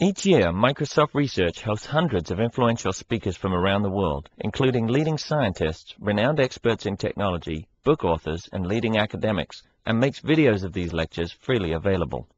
Each year, Microsoft Research hosts hundreds of influential speakers from around the world, including leading scientists, renowned experts in technology, book authors, and leading academics, and makes videos of these lectures freely available.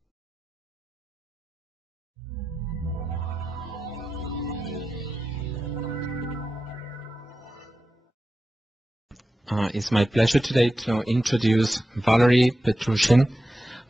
Uh, it's my pleasure today to introduce Valerie Petrushin,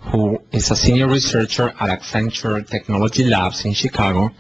who is a senior researcher at Accenture Technology Labs in Chicago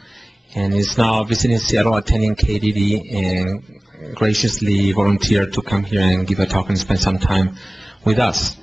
and is now visiting Seattle attending KDD and graciously volunteered to come here and give a talk and spend some time with us.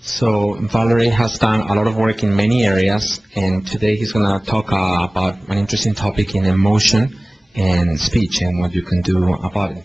So Valerie has done a lot of work in many areas and today he's going to talk uh, about an interesting topic in emotion and speech and what you can do about it.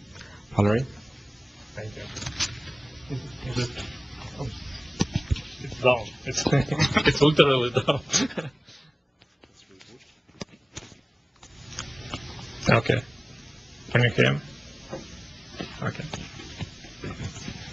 Valerie? Thank you. Is, is it, oh, it's down. It's, it's literally down. okay. Can you hear me? Okay.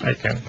I can.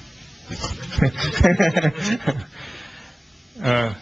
uh,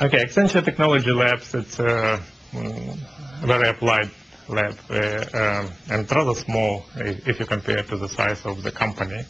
okay, Accenture Technology Labs, it's a mm, very applied lab uh, um, and rather small if if you compare to the size of the company.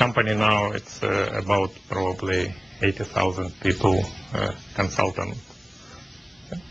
Company now it's uh, about probably 80,000 people, uh, consultant,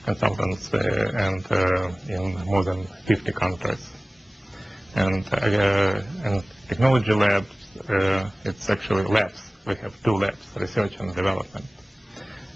consultants, uh, and in more than 50 countries. And and technology labs, it's actually labs. We have two labs, research and development.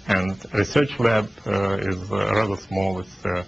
And research lab uh, is uh, rather small. It's uh,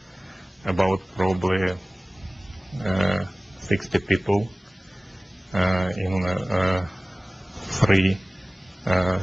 about probably uh, 60 people in three uh,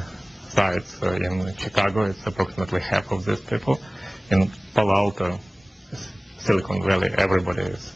sites. Uh, in Chicago, it's approximately half of these people. In Palo Alto, Silicon Valley, everybody is,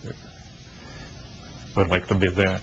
would like to be there.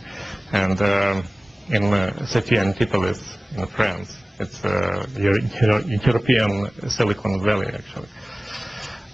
And um, in uh, Sophia Antipolis in France, it's uh, Euro- Euro- European Silicon Valley actually.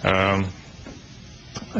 Um,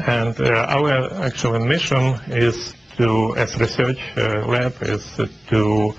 and uh, our actual mission is to, as research uh, lab, is to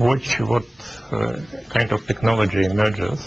watch what uh, kind of technology emerges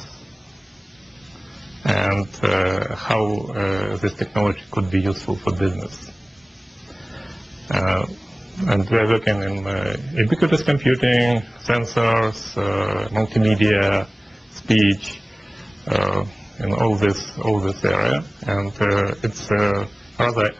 and uh, how uh, this technology could be useful for business. Uh, and we're working in uh, ubiquitous computing, sensors, uh, multimedia, speech, uh, in all this all this area, and uh, it's uh, rather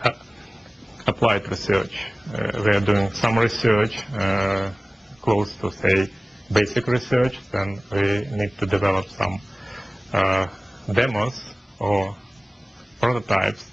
applied research. Uh, we are doing some research uh, close to say basic research. Then we need to develop some uh, demos or prototypes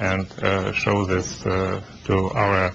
and uh, show this uh, to our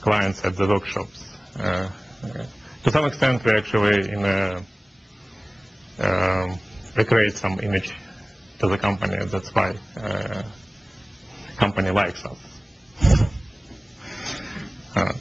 clients at the workshops. Uh, to some extent, we actually in a um, we create some image to the company. That's why company likes us. Uh,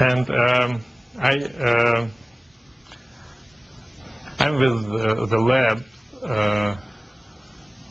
and um, I uh, I'm with the lab uh,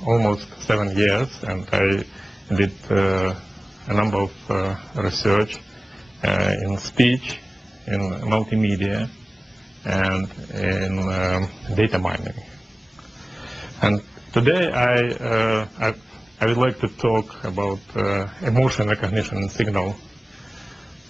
almost seven years, and I did a number of research in speech, in multimedia, and in um, data mining. And today I, uh, I, would like to talk about uh, emotion recognition signal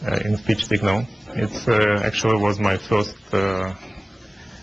uh, in speech signal. It uh, actually was my first uh,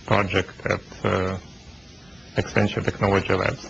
project at uh, Accenture Technology Labs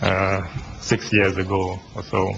uh, six years ago or so.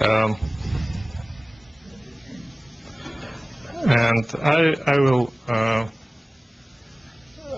Um, and I, I will,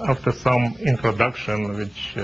after some introduction, which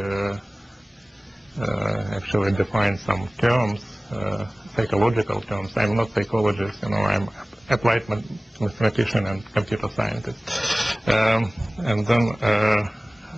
actually defines some terms, uh, psychological terms. I'm not psychologist, you know, I'm applied mathematician and computer scientist. Um, and then uh,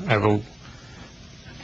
I will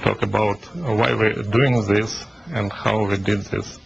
talk about why we're doing this and how we did this.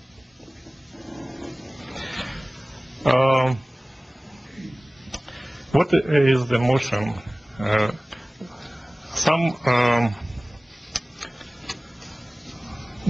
Um, what is emotion? Uh, some um,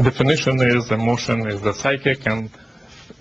definition is emotion is the psychic and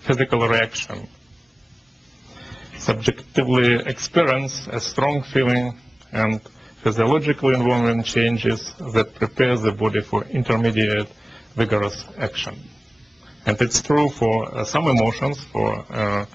physical reaction. Subjectively experience a strong feeling and physiological environment changes that prepare the body for intermediate vigorous action. And it's true for uh, some emotions, for uh,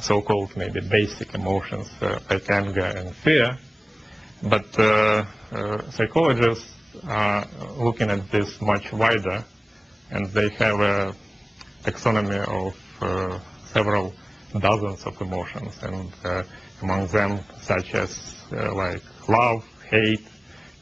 so-called maybe basic emotions uh, like anger and fear, but uh, uh, psychologists are looking at this much wider, and they have a taxonomy of uh, several dozens of emotions, and uh, among them such as uh, like love, hate,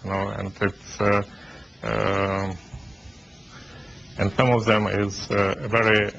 you know, and it's uh, uh, and some of them is uh, very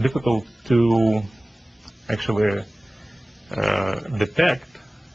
difficult to actually detect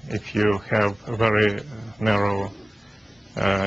if you have a very narrow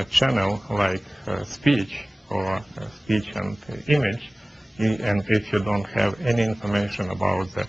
channel like speech or uh, speech and image, and if you don't have any information about the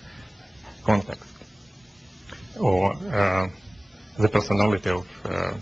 context or uh, the personality of uh,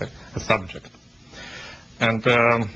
a- subject. And um,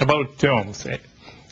about terms,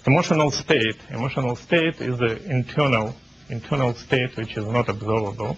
emotional state. Emotional state is an internal internal state which is not observable,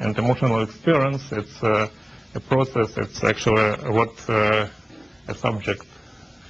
and emotional experience it's uh, a process. It's actually what uh, a subject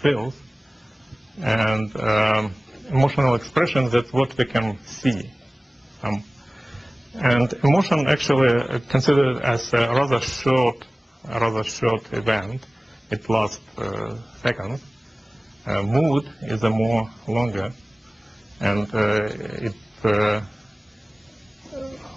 feels, and um, emotional expression that's what we can see. Um, and emotion actually considered as a rather short, a rather short event. It lasts uh, seconds. Uh, mood is a more longer, and uh, it uh,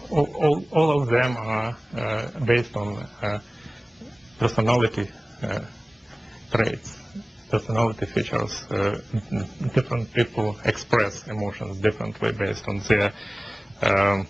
all, all, all of them are uh, based on uh, personality traits, personality features. Uh, different people express emotions differently based on their um,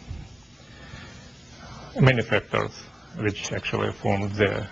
many factors which actually form their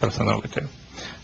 personality.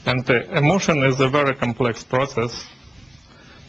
And emotion is a very complex process.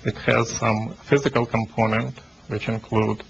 It has some physical component, which include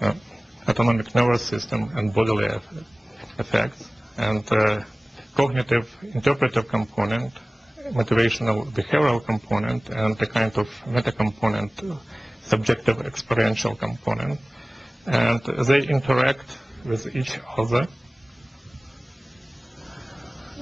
uh, autonomic nervous system and bodily effects, and uh, cognitive interpretive component, motivational behavioral component, and a kind of meta component, subjective experiential component. And they interact with each other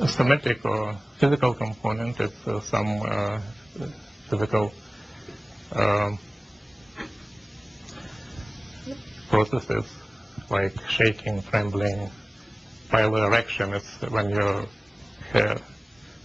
a somatic or physical component is uh, some uh, physical um, processes like shaking, trembling. Piloerection is when your hair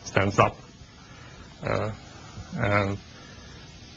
stands up. Uh, and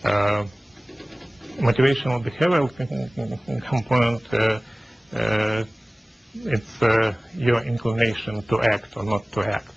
uh, motivational behavioral component uh, uh, it's your inclination to act or not to act.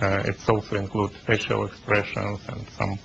It also includes facial expressions and some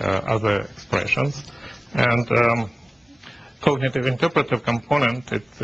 other expressions. And um, cognitive interpretive component, it's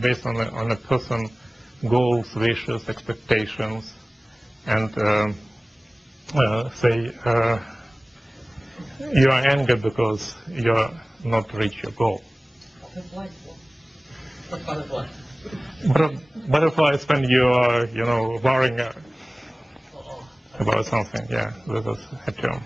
based on a, on a person goals, wishes, expectations, and um, say uh, you are angry because you are not reach your goal. Butterfly. But- Butterflies when you are, you know, worrying about something. Yeah, that is a term.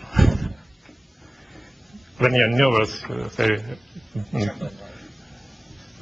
When you're nervous, uh, say, mm,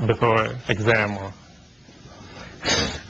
before exam or.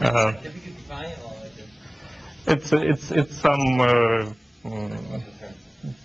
Uh, If you could define it all, like this. It's it's it's some uh,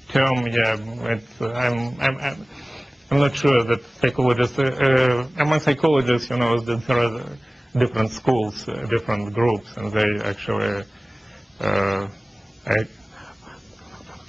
term. Yeah, it's, I'm I'm. I'm not sure that psychologists, uh, uh, among psychologists, you know, there are different schools, uh, different groups, and they actually uh,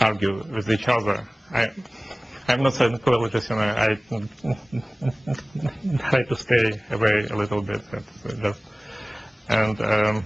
argue with each other. I, I'm not a psychologist, you know, I try to stay away a little bit. Just, and um,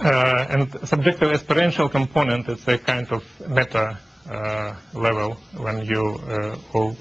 uh, and subjective experiential component is a kind of meta uh, level when you uh, all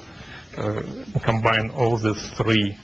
uh, combine all these three.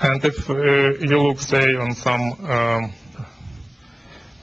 And if uh, you look, say, on some um,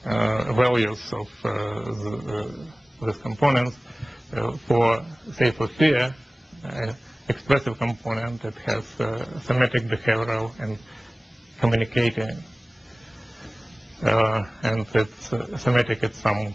uh, values of the, these components, for, say, for fear, expressive component, it has somatic behavioral and communicating uh, and it's uh, somatic it's some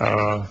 uh,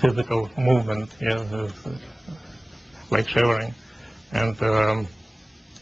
physical movement, yeah, like shivering. And um,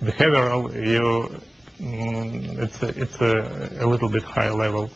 behavioral, you, mm, it's a, it's a, a little bit higher level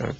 uh,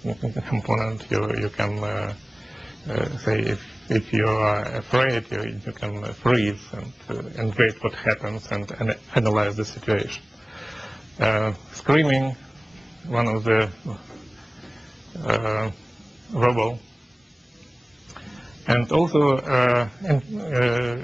component. You you can uh, uh, say if if you are afraid, you, you can freeze and uh, and wait what happens and, and analyze the situation. Uh, screaming, one of the uh, verbal and also, uh, in, uh,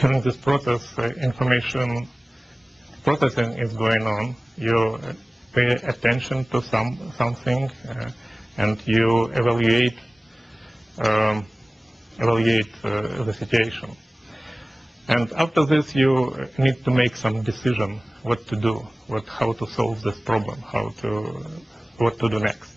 during this process, uh, information processing is going on. You pay attention to some something, and you evaluate um, evaluate uh, the situation. And after this, you need to make some decision what to do, what how to solve this problem, how to what to do next.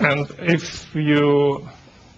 And if you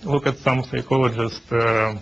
look at some psychologist uh,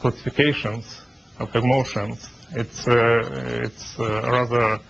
classifications of emotions, it's uh, it's uh, rather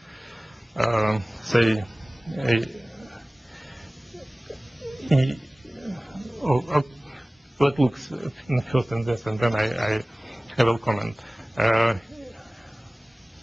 uh, say e- oh, oh, first in this, and then I, I, I will comment. Uh,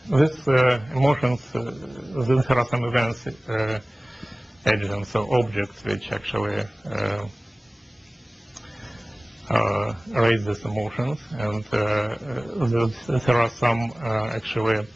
this uh, emotions, uh, these are some events. Agents or objects which actually uh, raise these emotions. And uh, there, there are some uh, actually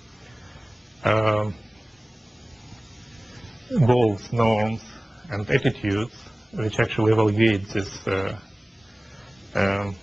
goals, norms, and attitudes which actually evaluate these uh, um,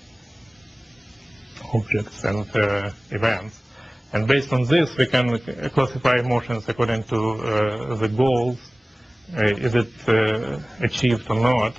objects and uh, events. And based on this, we can classify emotions according to uh, the goals, uh, is it uh, achieved or not,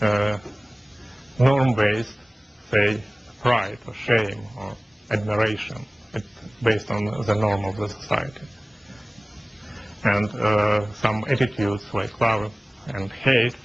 uh, norm-based, say, pride or shame or admiration, based on the norm of the society. And uh, some attitudes like love and hate,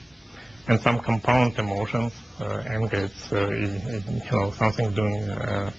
and some compound emotions, uh, anger, it's, uh, you know, something doing uh,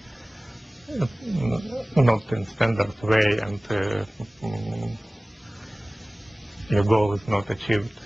not in standard way and uh, mm, your goal is not achieved.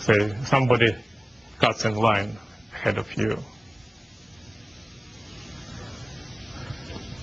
Say somebody cuts in line ahead of you.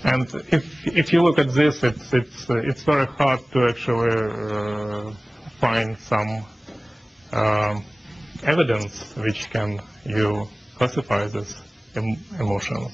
And if if you look at this, it's it's uh, it's very hard to actually uh, find some um, evidence which can you classify this em- emotions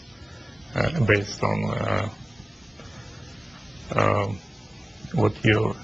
uh, based on uh, um, what you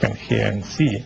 can hear and see.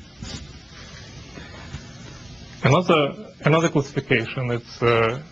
Another another classification it's uh,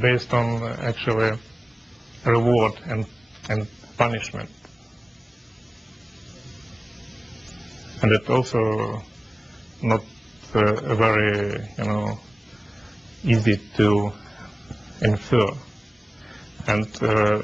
based on uh, actually reward and and punishment, and it's also not uh, very you know easy to infer, and uh,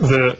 the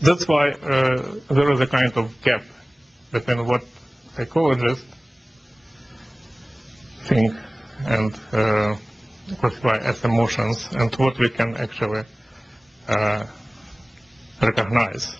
that's why uh, there is a kind of gap between what psychologists think and uh, classify as emotions and what we can actually uh, recognize.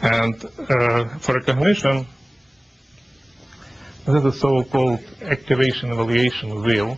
And uh, for recognition, this is so-called activation evaluation wheel,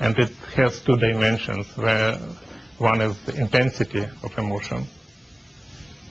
and it has two dimensions where one is the intensity of emotion,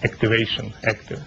activation, active,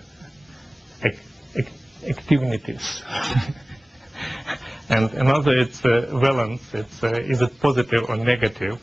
ac- ac- activities. and another it's uh, valence, it's uh, is it positive or negative.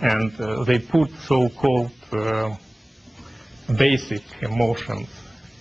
And uh, they put so-called basic emotions.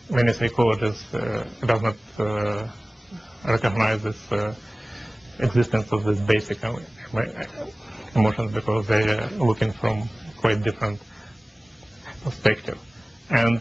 Many psychologists uh, does not uh, recognize this uh, existence of this basic emotions because they are looking from quite different perspective. And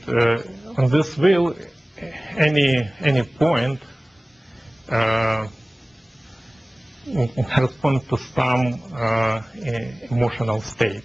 on this wheel, any any point uh, corresponds to some uh, emotional state.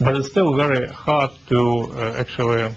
But it's still very hard to uh, actually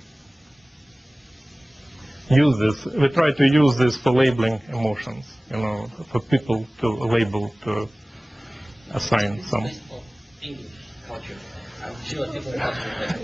use this. We try to use this for labeling emotions, you know, for people to label, to assign some. English. culture.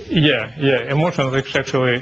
Yeah, yeah. Emotions actually,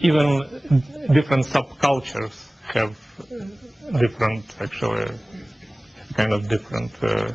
even different subcultures have different, actually, kind of different uh,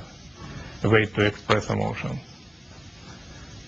way to express emotion.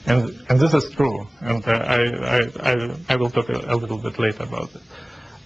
And and this is true. And uh, I, I I I will talk a, a little bit later about it.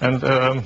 And um,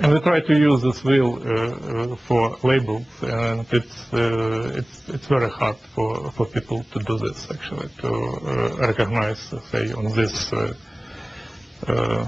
and we try to use this wheel uh, uh, for labels, and it's uh, it's it's very hard for for people to do this actually to uh, recognize, say, on this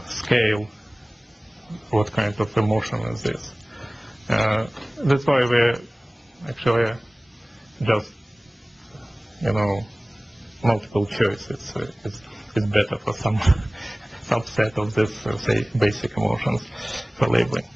scale, what kind of emotion is this. That's why we actually just you know multiple choice. It's it's it's better for some subset of this, uh, say, basic emotions for labeling.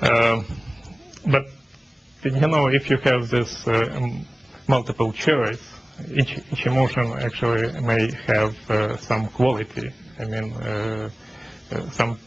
Um, but you know, if you have this uh, multiple choice, each each emotion actually may have uh, some quality. I mean, some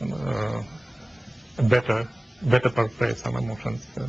better better portray some emotions. Uh,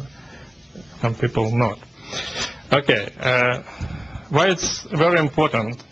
some people not. Okay. Uh, why it's very important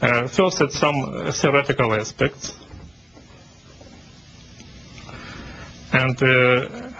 uh, first, at some uh, theoretical aspects, and uh,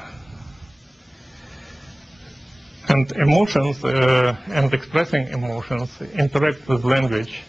and emotions uh, and expressing emotions interact with language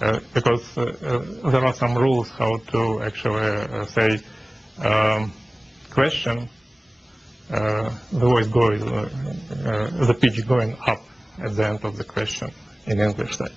uh, because uh, there are some rules how to actually say um, question the voice uh, the pitch going up at the end of the question in English side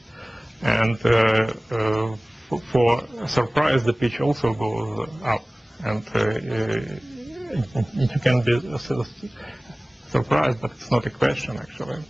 and uh, uh, for surprise the pitch also goes up. And uh, uh, you can be su- surprised but it's not a question actually.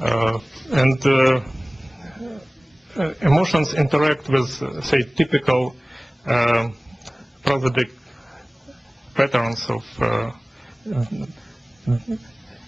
Uh, and uh, uh, emotions interact with uh, say typical um prosodic patterns of uh,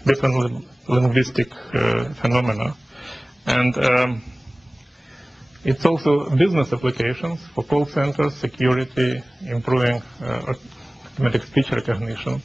different linguistic uh, phenomena. And um, it's also business applications for call centers, security, improving uh, automatic speech recognition,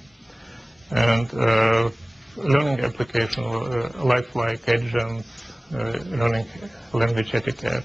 and uh, learning application, uh, lifelike agents, learning language etiquette,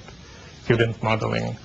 student modeling.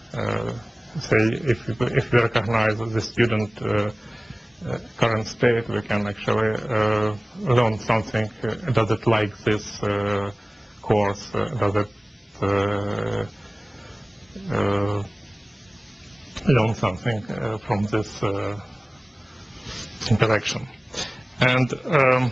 Say if we, if we recognize the student uh, current state, we can actually uh, learn something. Does it like this course? Does it learn something uh, from this uh, interaction. And um,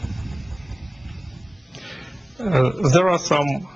uh, there are some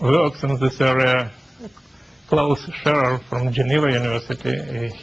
works in this area. Klaus Scherer from Geneva University,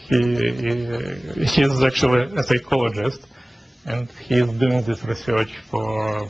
he, he, he is actually a psychologist, and he is doing this research for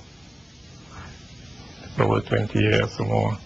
probably 20 years or more.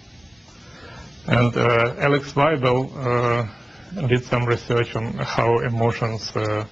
And uh, Alex Waibel uh, did some research on how emotions uh,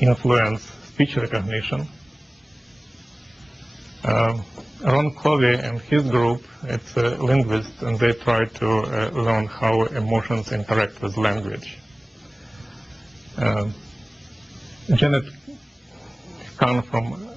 influence speech recognition. Um, Ron Covey and his group, it's a linguist, and they try to uh, learn how emotions interact with language. Um, Janet Cahn from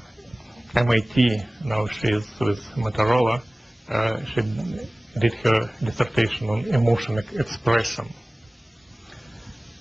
MIT, now she is with Motorola, she did her dissertation on emotion expression.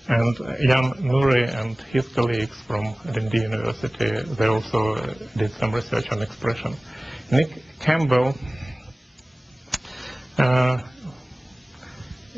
And Iain Murray and his colleagues from Dundee University, they also uh, did some research on expression. Nick Campbell, uh,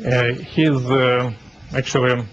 uh, he's uh, actually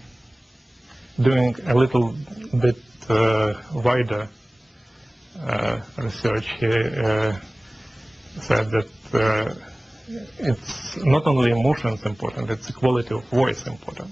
doing a little bit uh, wider uh, research. He uh, said that uh, it's not only emotions important, it's the quality of voice important.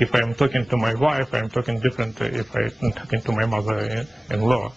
If I'm talking to my wife, I'm talking different if I'm talking to my mother-in-law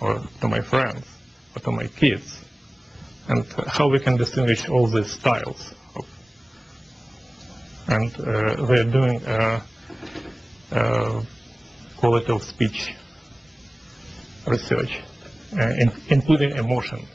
or to my friends or to my kids. And how we can distinguish all these styles. And uh, they're doing uh, uh, quality of speech research, uh, in, including emotion.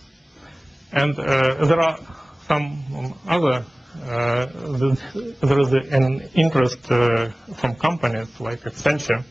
And uh, there are some other, uh, there is an interest uh, from companies like Accenture.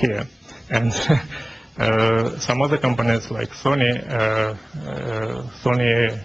here. And uh, some other companies like Sony, uh, uh, Sony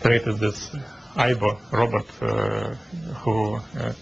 created this Aibo robot who uh,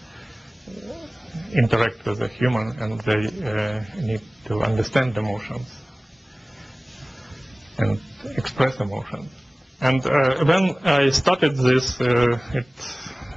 interact with a human and they need to understand emotions and express emotion. And uh, when I started this, uh, it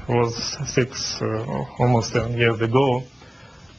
was six, uh, almost seven years ago.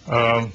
Um,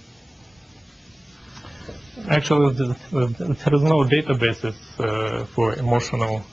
actually, the- the- there is no databases uh, for emotional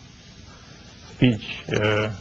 speech uh,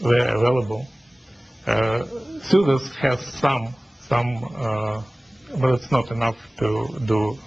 were available. Uh, Sudas has some, some, uh, but it's not enough to do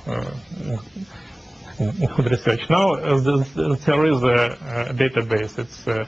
research. Now there is a, a database. It's uh,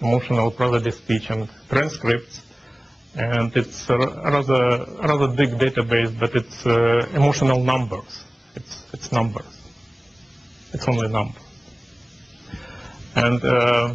emotional prosody speech and transcripts, and it's a rather rather big database, but it's uh, emotional numbers. It's it's numbers. It's only numbers. And uh,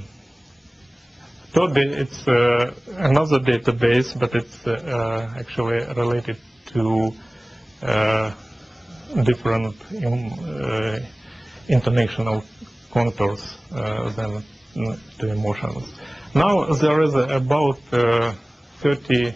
ToBI, it's uh, another database, but it's uh, actually related to uh, different um, uh, intonational contours uh, than to emotions. Now there is about uh, 30.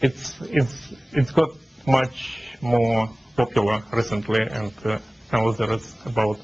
It's it's it's got much more popular recently, and uh, now there is about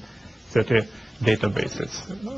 30 databases.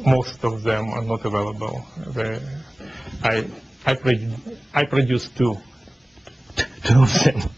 Most of them are not available. They, I I, I produced two two of them.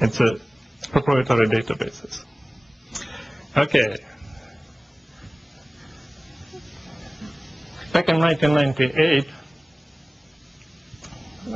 it's a proprietary databases. Okay. Back in 1998, we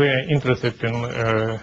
were, interested in, uh,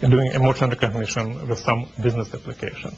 doing emotion recognition with some business application.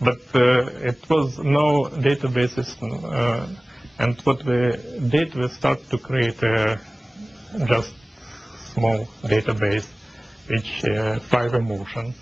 But uh, it was no databases, uh, and what we did, we started to create a just small database which uh, five emotions,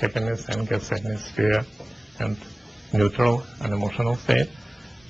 happiness, anger, sadness, fear, and neutral and emotional state,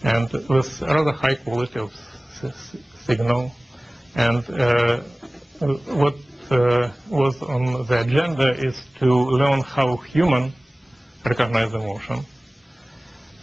and with rather high quality of signal. And uh, what uh, was on the agenda is to learn how human recognize emotion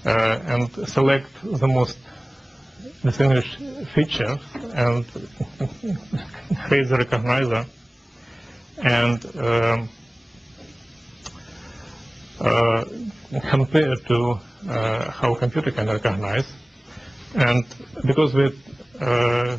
uh, and select the most distinguished features and create the recognizer and um, uh, compare to uh, how computer can recognize. And because we uh,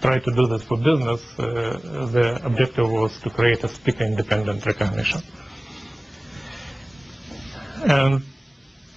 try to do this for business, uh, the objective was to create a speaker-independent recognition. And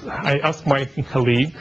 I asked my colleague,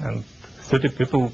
and 30 people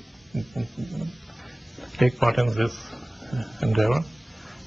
take part in this endeavor,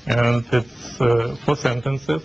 and it's uh, four sentences.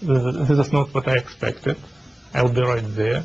This is not what I expected. I'll be right there.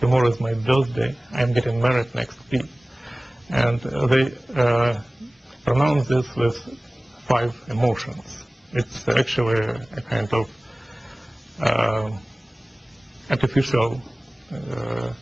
Tomorrow is my birthday. I'm getting married next week. And they uh, pronounce this with five emotions. It's actually a kind of uh, artificial. Uh,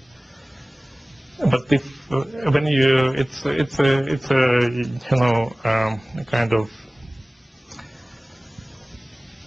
but if when you, it's it's a it's a you know um, a kind of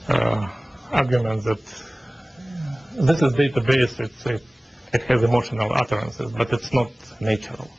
uh, argument that this is database. It's it, it has emotional utterances, but it's not natural.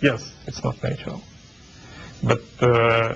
Yes, it's not natural. But uh,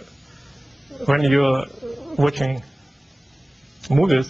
when you're watching movies,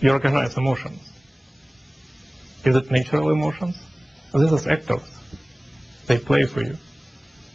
you recognize emotions. Is it natural emotions? This is actors. They play for you.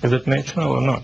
Is it natural or not?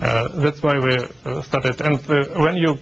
Uh, that's why we uh, started. And uh, when you,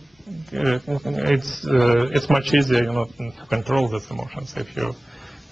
it's uh, it's much easier, you know, to control these emotions if you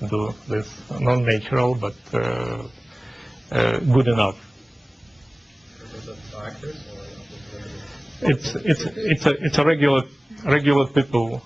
do this non-natural but uh, uh, good enough. Was it actors or? It's it's it's a it's a regular regular people.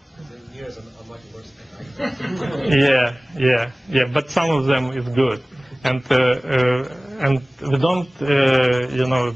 Years, I'm, I'm much worse than actors. Yeah, yeah, yeah. But some of them is good, and uh, uh, and we don't, uh, you know,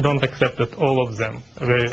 don't accept that all of them. We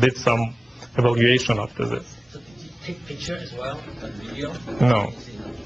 did some evaluation after this. So did you take picture as well, and video? No,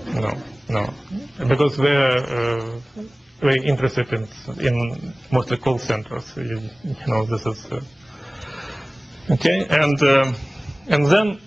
no, no, because we're uh, very interested in in mostly call centers. You, you know, this is uh, Okay, and um, and then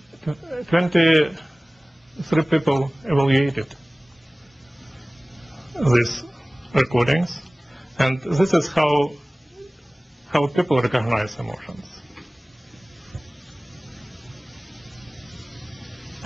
23 people evaluated these recordings, and this is how how people recognize emotions.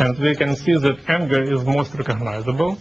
And we can see that anger is most recognizable,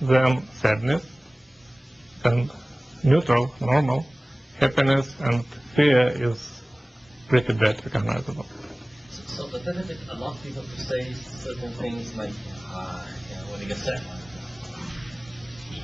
then sadness, then neutral, normal, happiness, and fear is pretty bad recognizable. So the benefit allows people to say certain things like, ah, you know, when they get sad.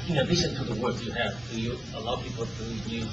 In addition to the words you have, do you allow people to use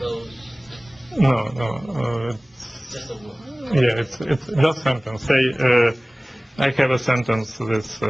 those, No, no, uh, it's, just a word? yeah, it's, it's just sentence. Say, uh, I have a sentence with, You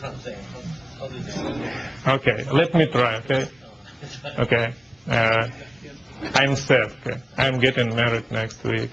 can't say, how, how do you describe it? okay, let me try, okay? Okay. Uh, I'm sad. Okay. I'm getting married next week.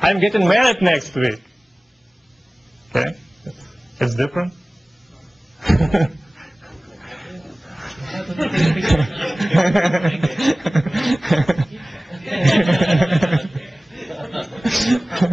I'm getting married next week. Okay. It's, it's different.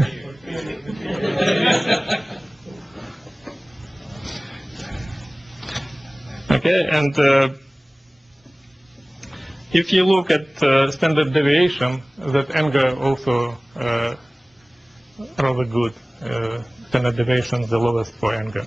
okay, and uh, if you look at uh, standard deviation, that anger also uh, rather good. Uh, standard deviation is the lowest for anger.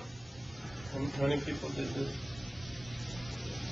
How many people did this?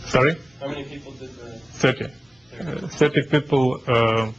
Sorry, How many people did the? 30. Uh, 30 people uh,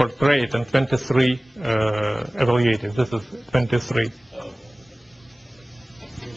portrayed and 23 uh, evaluated. This is 23. Oh,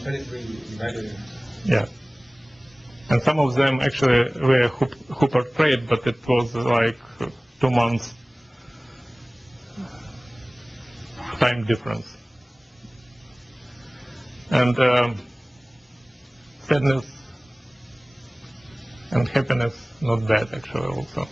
Twenty-three evaluated. Yeah. And some of them actually were who, who portrayed, but it was like two months time difference. And um, sadness and happiness, not bad actually also.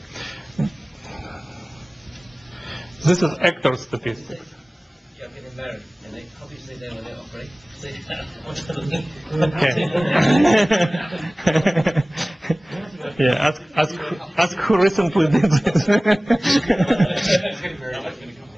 This is actor statistics. You're getting married, and they, how do you say that when they're afraid? Say. Okay. yeah, ask, ask, ask who recently did this.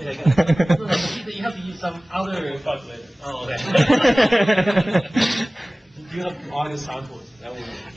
You have to use some other. Oh, okay. You have audio samples.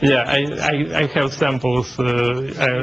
Yeah, I, I, I have samples. Uh, I,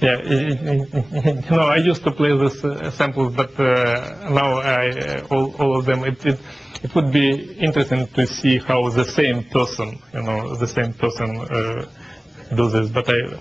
Yeah, no, I used to play this uh, samples, but uh, now I, uh, all, all of them, it, it, it would be interesting to see how the same person, you know, the same person uh, this, but I,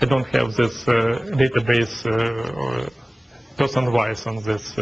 I don't have this uh, database uh, or person-wise on this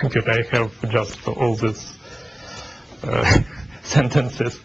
computer. I have just all these sentences.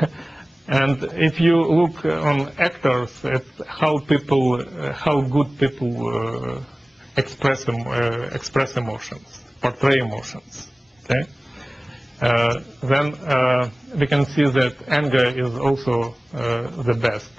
And if you look on actors, at how people, uh, how good people uh, express uh, express emotions, portray emotions, okay, uh, then uh, we can see that anger is also uh, the best.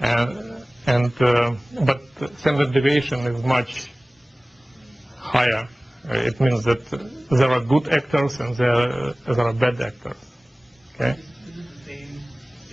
And, uh, but standard deviation is much higher. Uh, it means that there are good actors and there, there are bad actors. Okay. This is the same,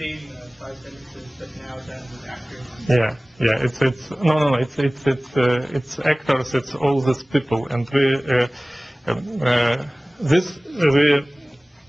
same uh, five sentences, but now done with actors. Yeah, yeah. It's it's no no no. It's it's it's uh, it's actors. It's all these people, and we uh, um, uh, this we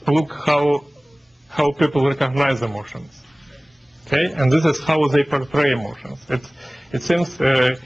look how how people recognize emotions. Okay, and this is how they portray emotions. It it seems uh,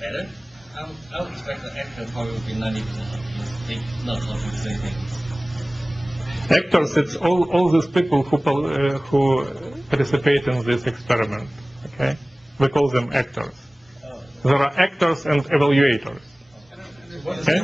better? I would, I would expect the actor probably would be ninety percent of his not of his say things. Actors. It's all all these people who uh, who participate in this experiment. Okay, we call them actors. There are actors and evaluators. Okay.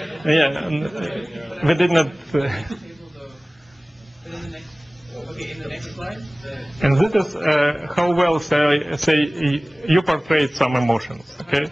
Yeah, uh, we did not. Uh, okay, slide, And this is uh, how well, say, say you portrayed some emotions, okay?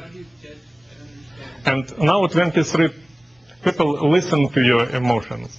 And now 23 people listen to your emotions,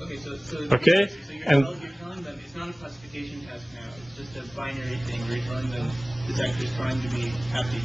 Okay, so, so. Okay, So you're, and- you're telling them, it's not a classification task now, it's just a binary thing, you're telling them, this actor is trying to be happy,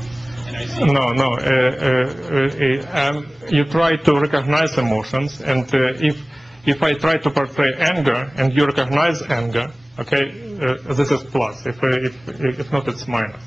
and I see. No, no. Uh, uh, uh, um, you try to recognize emotions, and uh, if if I try to portray anger and you recognize anger, Okay, uh, this is plus. If, uh, if, if not, it's minus.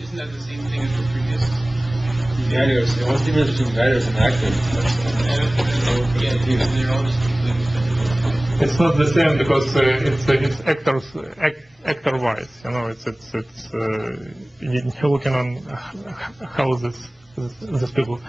Isn't that the same thing as the previous? Between and different. It's not the same because uh, it's uh, it's actors act, actor wise. You know, it's it's it's uh, you- you're looking on how this this, this people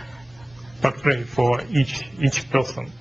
portray for each each person.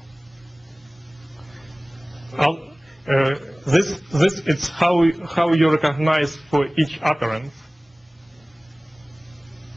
Uh, this this it's how how you recognize for each utterance.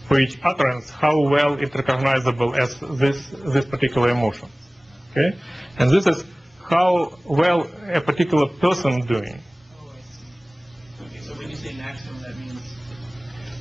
For each utterance, how well it recognizable as this this particular emotion. Okay, and this is how well a particular person doing. Oh, Okay, so when you say maximum, that means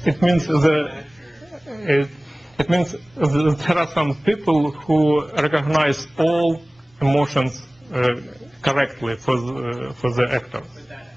It means the it, it means that there are some people who recognize all emotions uh, correctly for the, for the actor. with that.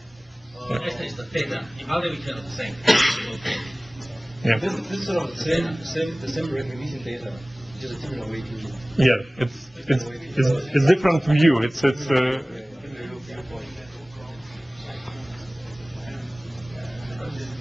Uh, Esther is the theta. In other we cannot the same. Yeah, This, this is sort of the same, same, the same recognition data, just a different way to use it. yeah, it's it's it's, it's different view. It's it's uh,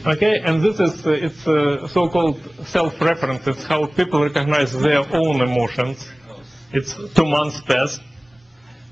okay, and this is uh, it's uh, so-called self-reference. It's how people recognize their own emotions. It's two months past,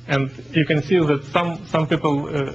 and you can see that some some people uh,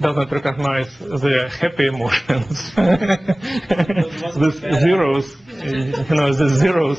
doesn't recognize the happy emotions. These zeros, you know, the zeros.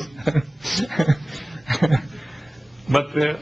but uh,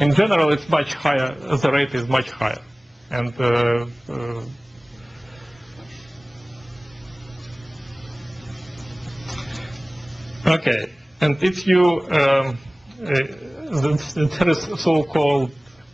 in general, it's much higher. The rate is much higher, and. Uh, uh, Okay, and if you, um, uh, the- there is so-called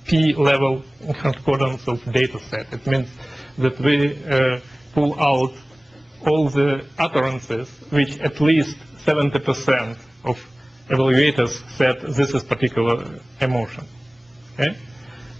P-level concordance of data set. It means that we uh, pull out all the utterances which at least 70% of evaluators said this is particular emotion. Okay?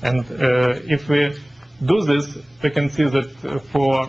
And uh, if we do this, we can see that for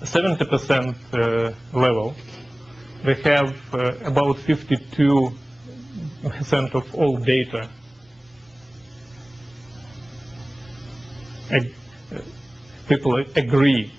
70% uh, level, we have uh, about 52% of all data. Ag- people agree,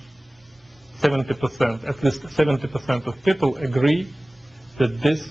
70%, at least 70% of people agree that this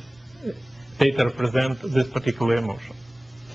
data represent this particular emotion.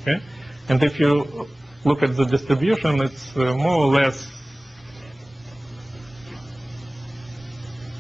Okay? And if you look at the distribution, it's uh, more or less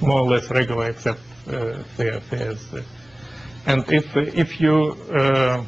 more or less regular, except uh, fairs. uh, And if if you uh,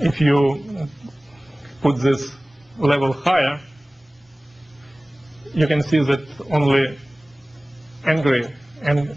if you put this level higher, you can see that only angry and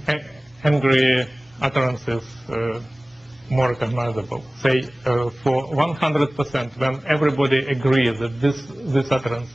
angry utterances uh, more recognizable. Say uh, for 100%, when everybody agrees that this this utterance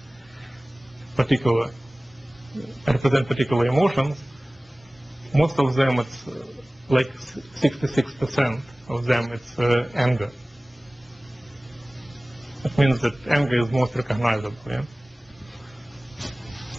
particular represent particular emotions, most of them it's uh, like 66% of them it's uh, anger. It means that anger is most recognizable, yeah?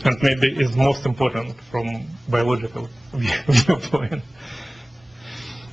And maybe is most important from biological viewpoint.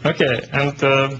Okay, and uh,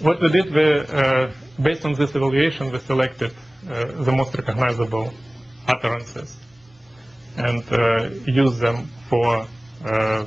what we did, we, uh, based on this evaluation, we selected uh, the most recognizable utterances and uh, use them for uh,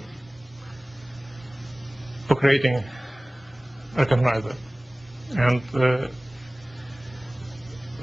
for creating recognizer. And uh,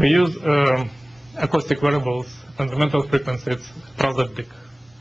we use um, acoustic variables, fundamental frequencies, prosodic,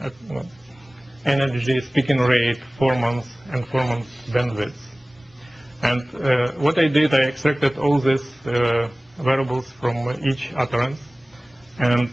uh, energy, speaking rate, formants, and formant bandwidth. And uh, what I did, I extracted all these uh, variables from each utterance and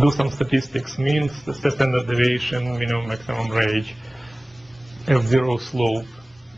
do some statistics, means, standard deviation, minimum maximum range, F0 slope,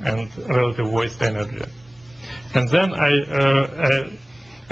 and relative voice energy. And then I, uh, I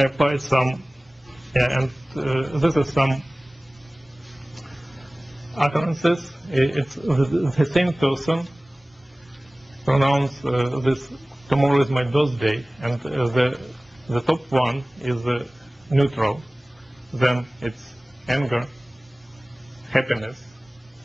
applied some, yeah, and uh, this is some utterances. It's the, same person pronounce uh, this, tomorrow is my birthday, and uh, the, the top one is uh, neutral. Then it's anger, happiness,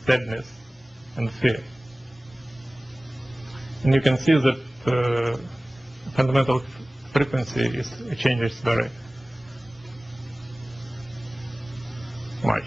sadness, and fear. And you can see that uh, fundamental frequency is, changes very much.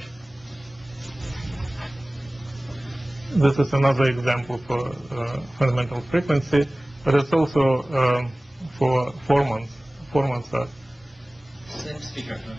This is another example for uh, fundamental frequency, but it's also um, for months. Four are, Same speaker, huh?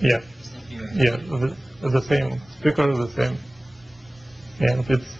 yeah, speaker. yeah, the, the same speaker, the same, and it's,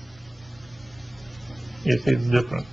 yes, it's different.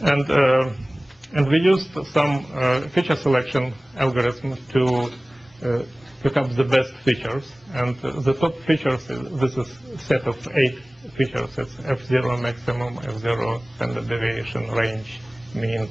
And, uh, and we used some uh, feature selection algorithm to uh, pick up the best features. And uh, the top features, is, this is a set of eight features. It's F0 maximum, F0 standard deviation, range, mean,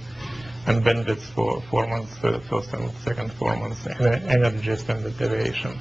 and bandwidth for formants, uh, first and second formants, energy standard deviation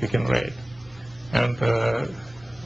we can rate. And uh,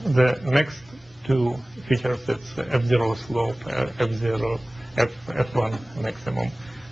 the next two features, it's F0 slope, uh, F0, F, F1 maximum,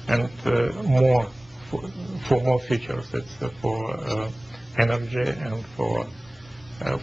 and uh, more for, for more features, it's uh, for uh, energy and for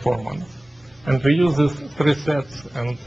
formants. And we use these three sets and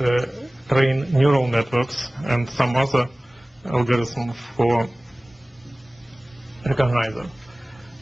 train neural networks and some other algorithms for recognizer.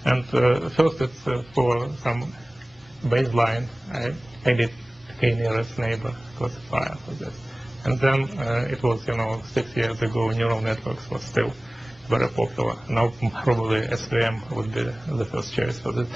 And uh, first it's uh, for some baseline. I edit k nearest neighbor classifier for this. And then uh, it was, you know, six years ago, neural networks was still very popular. Now probably SVM would be the first choice for this.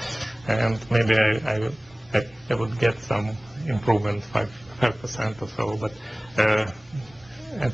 And maybe I, I, would, I, I would get some improvement, 5, 5% or so. But uh, at,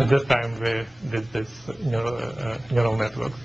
at that time we did this neural, uh, neural networks.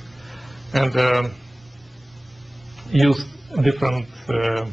And um, used different uh,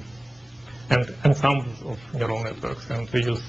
and ensembles of neural networks, and we use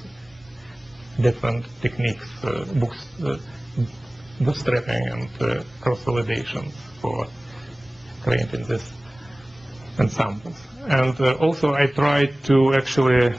different techniques, uh, books, uh, bootstrapping and uh, cross-validations for creating these ensembles. And also I tried to actually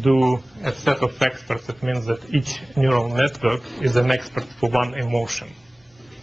do a set of experts. It means that each neural network is an expert for one emotion,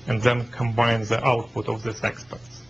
and then combine the output of these experts.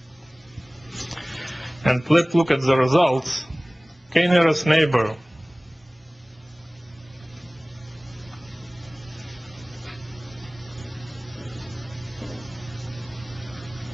And let's look at the results. K-nearest neighbor.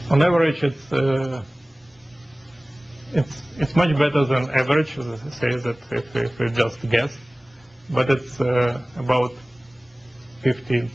on average, it's uh, it's it's much better than average. Say that if, if we just guess, but it's uh, about 53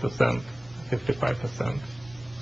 percent, 55 percent.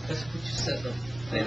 That's what you said. Then,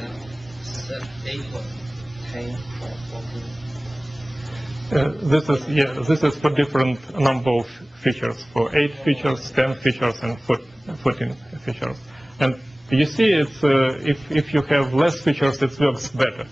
uh, this is yeah. This is for different number of features. For eight features, ten features, and 14 floating features. And you see, it's, uh, if, if you have less features, it works better.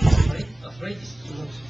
Afraid, afraid is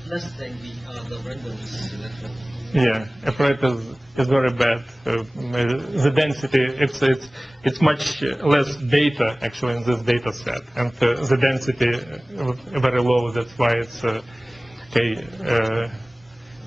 less than the, uh, the Yeah, afraid is, is very bad. Uh, the density, it's, it's, it's much less data, actually, in this data set. And uh, the density uh, very low, that's why it's uh, okay,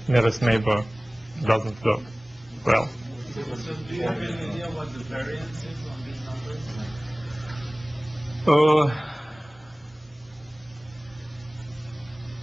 nearest neighbor doesn't work well. So do you have any idea what the variance is on these numbers? Uh,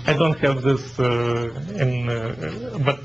I don't have this uh, in, uh, but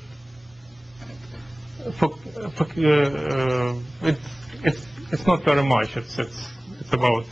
for, for uh, uh, it's it's it's not very much. It's it's it's about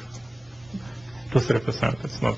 two three percent. It's not.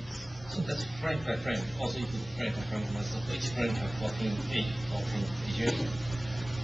So that's frame by frame. Also, you could frame by frame myself. Each frame have 14, 8, 14. Did?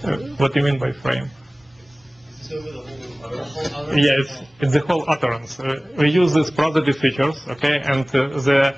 Uh, what do you mean by frame? Is this over the whole? The whole other? Yeah, it's, it's the whole utterance. Uh, we use these prosody features, okay, and uh, the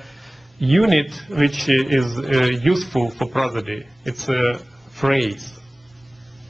unit which is uh, useful for prosody, it's a phrase.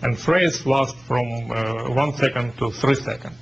And phrase lasts from uh, one second to three seconds,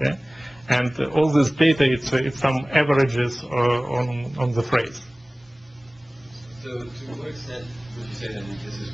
okay? And all this data, it's, uh, it's some averages uh, on, on the phrase. So to what extent would you say that this is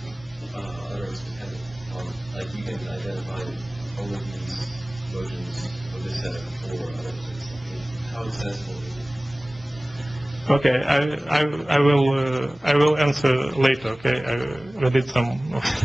utterance dependent on, like you can identify these of this set of four? How accessible is it? Okay, I, I, I will uh, I will answer later. Okay, I, I did some. uh,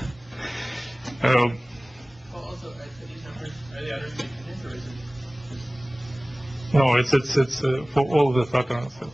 Well, also, are these numbers, are they utterance dependent or is it just No, it's it's it's uh, for all the utterances,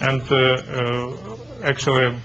and uh, uh, actually,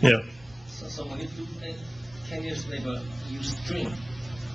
yeah, So, so when you do, uh, 10 years later, you string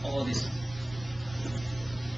all these,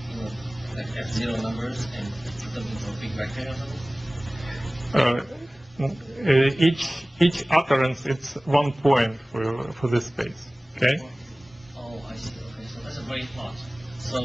you know, like F0 numbers and put them into a big vector or something? Uh, each each utterance it's one point for for this space. Okay. Oh, I see. Okay, so that's a very lot. So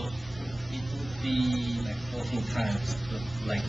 it would be like 14 times, the- like,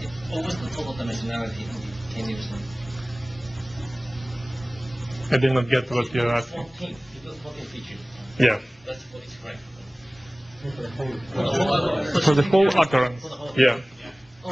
it, almost the total dimensionality 10 years later. I did not get what you're asking. 14, you got 14 features. Yeah. That's what is correct. For the whole utterance. Yeah.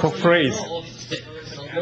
For phrase.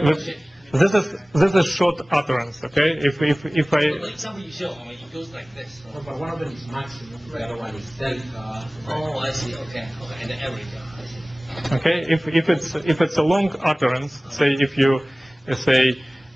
With- This is this is short utterance. Okay. If if if The I example you show, I mean, it goes like this. No, but one of them is maximum, the other one is delta. Oh, I see, okay, okay, and the average, uh, I see. Okay, if, if it's if it's a long utterance, say if you uh, say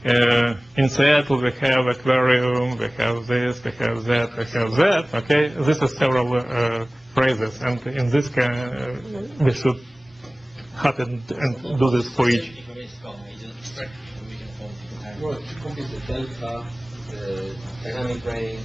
uh, in Seattle we have aquarium, we have this, we have that, we have that. Okay, this is several uh, phrases, and in this ca- uh, we should cut and, and do this for each. Information column, you just extract information from different time. Well, it could the delta, the dynamic range,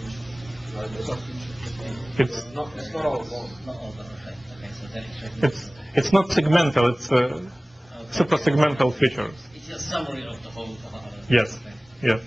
you know, those are features. It's Not, it's not all one. Not all the, okay, okay, so that extract. it's it's not segmental. It's uh, Okay. suprasegmental features. It's a summary of the whole. Yes. Yes.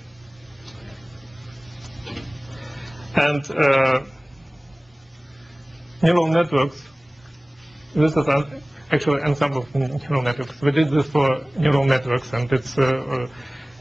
And uh, neural networks, this is an, actually ensemble of neural networks. We did this for neural networks, and it's uh, uh,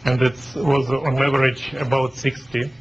and it was on average about 60.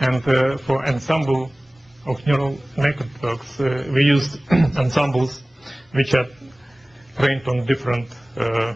And uh, for ensemble of neural networks, uh, we used ensembles which are trained on different uh,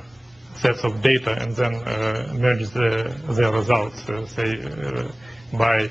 sets of data and then uh, merge the, their results, uh, say, uh, by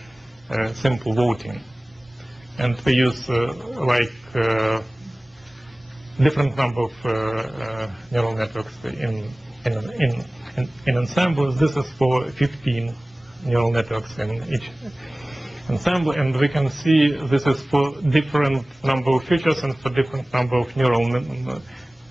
uh, simple voting. And we use uh, like uh, different number of neural networks in, in, in, in, in ensembles. This is for 15 neural networks in each ensemble, and we can see this is for different number of features and for different number of neural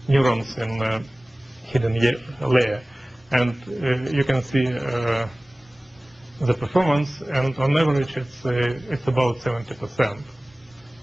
neurons in hidden layer. And uh, you can see uh, the performance, and on average it's, uh, it's about 70%.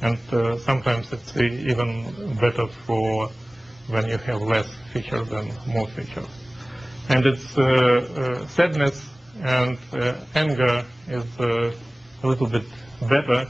And sometimes it's even better for when you have less features than more features. And its uh, uh, sadness and uh, anger is a little bit better,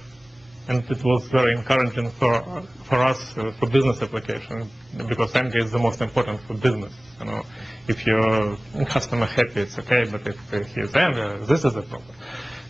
and it was very encouraging for for us uh, for business application because anger is the most important for business. You know, if your customer happy, it's okay, but if uh, he is angry, this is a problem.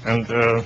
And uh,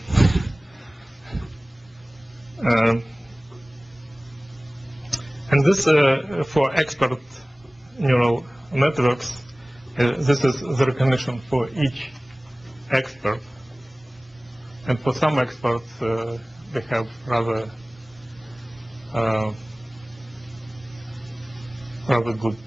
um, and this uh, for expert neural networks, uh, this is the recognition for each expert. And for some experts, uh, they have rather uh, rather good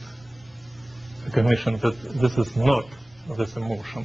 recognition that this is not this emotion,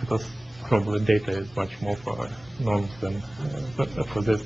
because probably data is much more for norms than uh, for this.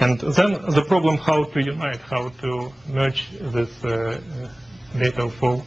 And then the problem how to unite, how to merge this uh, data for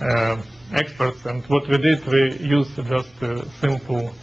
uh, experts. And what we did, we used just a simple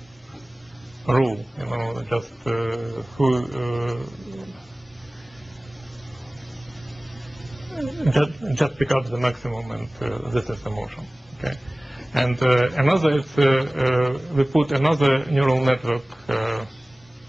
rule, you know, just uh, who uh, just, just pick up the maximum and uh, this is the motion. okay? And uh, another is uh, uh, we put another neural network uh,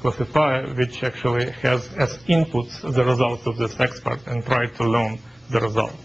classifier which actually has as inputs the results of this expert and try to learn the result.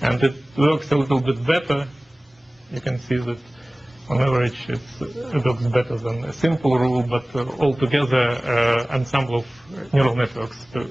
And it works a little bit better. You can see that on average it looks better than a simple rule, but uh, altogether uh, ensemble of neural networks uh,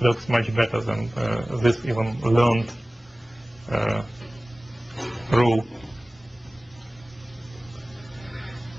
works much better than this even learned rule.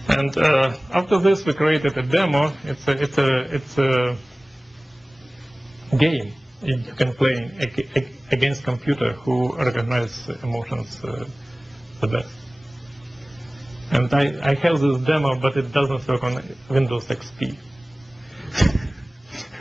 And uh, after this, we created a demo. It's a it's a it's a game you can play ag- ag- against computer who recognize emotions uh, the best. And I, I have this demo, but it doesn't work on Windows XP.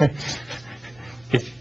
if,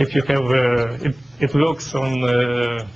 if you have, uh, it, it works on uh,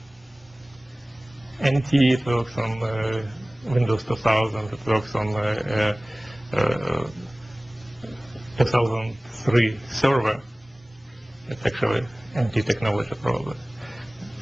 NT, it works on uh, Windows 2000, it works on uh, uh, uh, 2003 server. It's actually NT technology probably,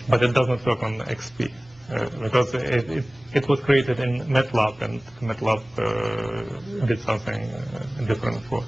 but it doesn't work on XP uh, because it, it, it was created in MATLAB and MATLAB uh, did something uh, different for,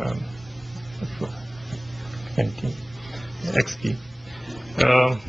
um, for NT, XP. Um,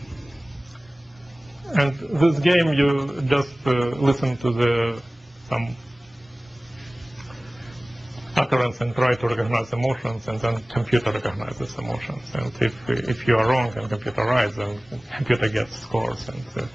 and this game, you just uh, listen to the some utterance and try to recognize emotions, and then computer recognizes emotions. And if if you are wrong and computer right, then computer gets scores, and uh,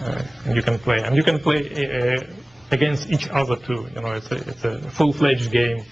uh, and you can play. And you can play uh, against each other too. You know, it's a it's a full-fledged game.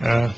Uh,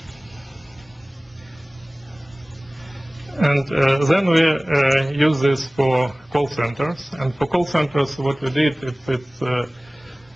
and uh, then we uh, use this for call centers. And for call centers, what we did, it's, it's uh,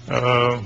uh,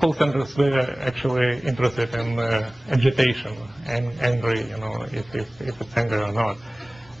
call centers were actually interested in uh, agitation and angry, you know, if, if, if it's angry or not.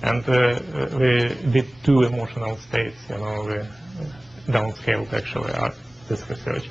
And uh, we did two emotional states, you know, we downscaled actually uh, this research.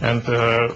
And, uh,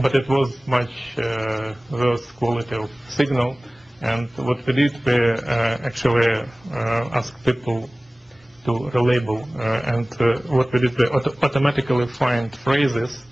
but it was much uh, worse quality of signal. And what we did, we uh, actually uh, asked people to relabel. Uh, and uh, what we did, we auto automatically find phrases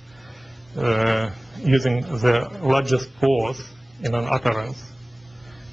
uh, using the largest pause in an utterance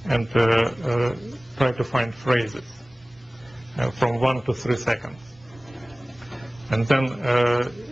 and uh, uh, try to find phrases uh, from one to three seconds. And then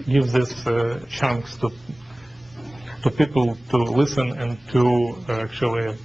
give these chunks to, to people to listen and to actually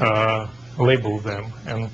uh, label them. And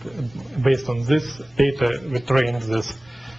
based on this data, we trained this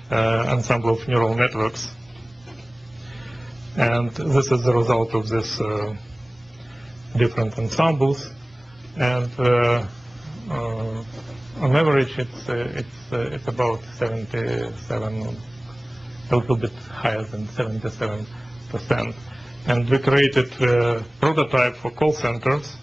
uh, ensemble of neural networks. And this is the result of this uh, different ensembles. And uh, uh, on average, it's uh, it's uh, it's about 77, a little bit higher than 77 percent. And we created a prototype for call centers,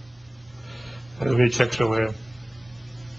uh, which actually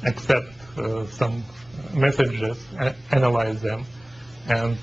accept some messages, analyze them, and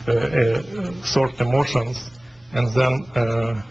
sort emotions, and then uh,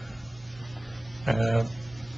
uh,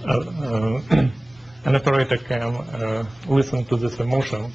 uh, uh, an operator can uh, listen to these emotions,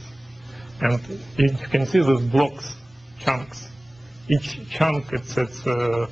and you can see these blocks, chunks. Each chunk, it's it's uh,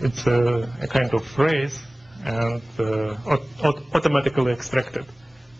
it's a, a kind of phrase, and uh, aut- aut- automatically extracted.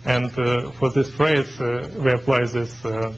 And uh, for this phrase, uh, we apply this uh,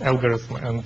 algorithm and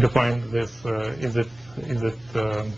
define this: uh, is it is it um,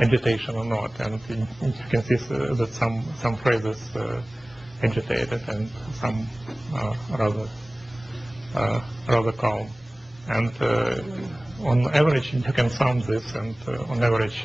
agitation or not. And you can see uh, that some, some phrases uh, agitated and some rather, rather calm. And on average, you can sum this and on average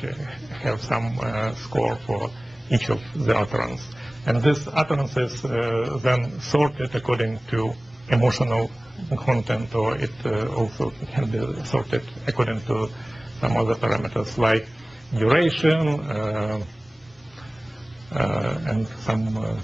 have some score for each of the utterance. And these utterances uh, then sorted according to emotional content or it uh, also can be sorted according to some other parameters like duration uh, uh, and some uh,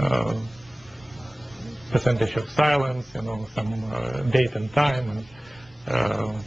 uh, percentage of silence, you know, some uh, date and time, and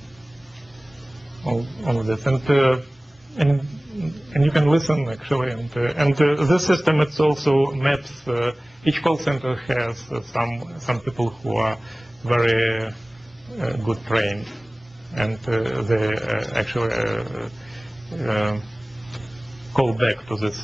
all, all of this. And, and and you can listen actually. And and this system it's also maps. Each call center has uh, some some people who are very uh, good trained, and uh, they actually uh, uh, call back to this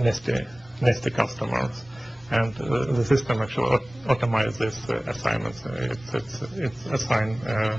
nasty nasty customers. And uh, the system actually aut- automizes these uh, assignments. It's, it's, it's uh,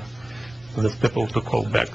these people to call back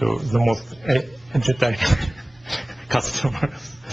to the most agitated customers.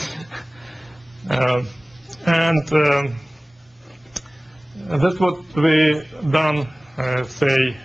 Um, and um, that's what we done, uh, say,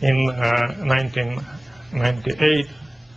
in uh, 1998,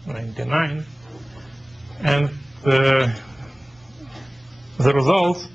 99. And uh, the results,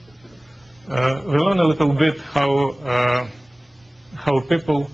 uh, we learn a little bit how, uh, how people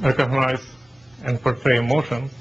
recognize and portray emotions.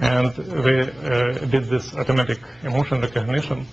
And we uh, did this automatic emotion recognition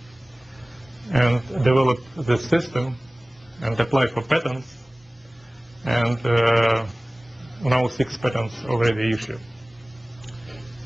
and developed this system and applied for patents. And uh, now six patents already issued,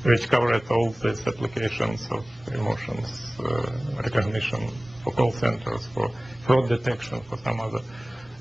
which covered all these applications of emotions uh, recognition for call centers, for fraud detection, for some other.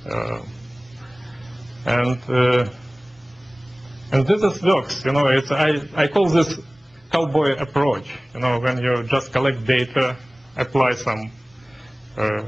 Uh, and uh, and this is works, you know, it's, I, I call this cowboy approach, you know, when you just collect data, apply some uh,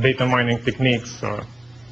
data mining techniques or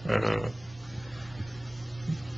uh,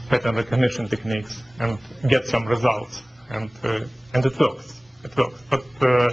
pattern recognition techniques and get some results. And, uh, and it works. It works. But uh,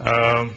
um,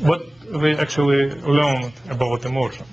what we actually learned about emotions,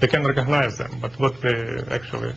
we can recognize them, but what we actually,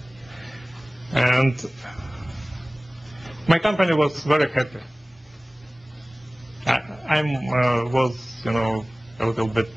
and my company was very happy. I uh, was, you know, a little bit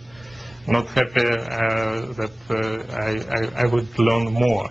not happy uh, that uh, I, I, I would learn more.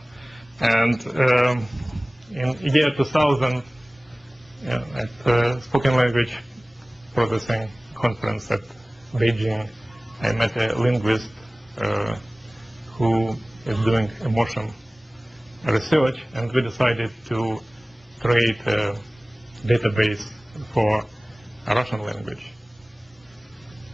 And um, in year 2000, yeah, at uh, spoken language processing conference at Beijing, I met a linguist uh, who is doing emotion research, and we decided to create a database for Russian language.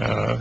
Uh,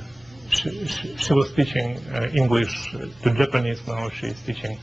she, she, she, was teaching uh, English to Japanese, now she's teaching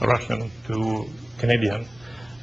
Russian to Canadians.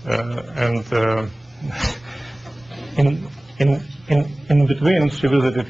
Uh, and uh, in, in, in, in between, she visited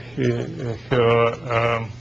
her um,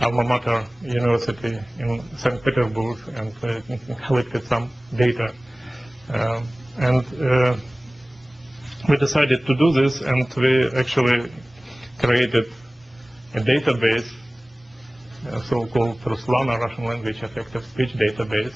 alma mater university in St. Petersburg and uh, collected some data. Um, and uh, we decided to do this, and we actually created a database, a so-called Ruslana Russian language affective speech database,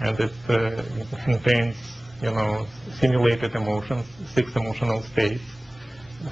and it uh, contains, you know, simulated emotions, six emotional states,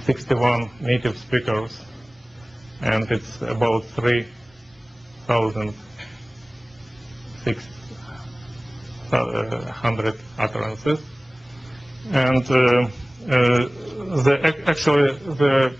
61 native speakers, and it's about 3,600 utterances. And uh, uh, the, actually, the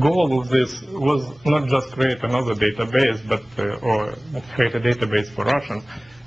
goal of this was not just create another database, but uh, or create a database for Russian,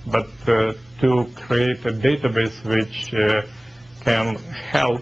but to create a database which can help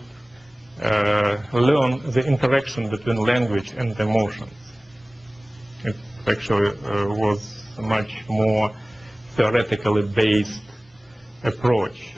uh, learn the interaction between language and emotions. It actually uh, was a much more theoretically based approach.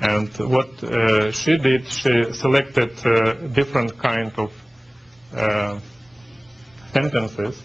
And what uh, she did, she selected different kind of uh, sentences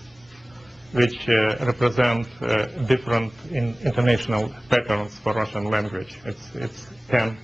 which uh, represent uh, different in intonational patterns for Russian language. It's, it's 10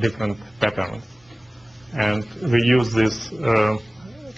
different patterns. And we use these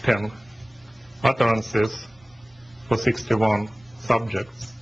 10 utterances for 61 subjects.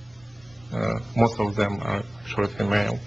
Uh, most of them are actually female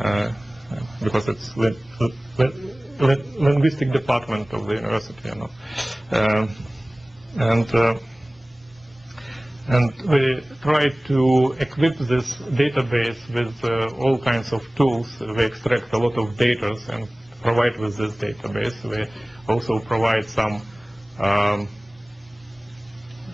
uh, because it's li li li linguistic department of the university, you know. Uh, and uh, and we try to equip this database with uh, all kinds of tools. We extract a lot of data and provide with this database. We also provide some um,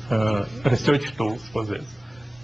uh, research tools for this.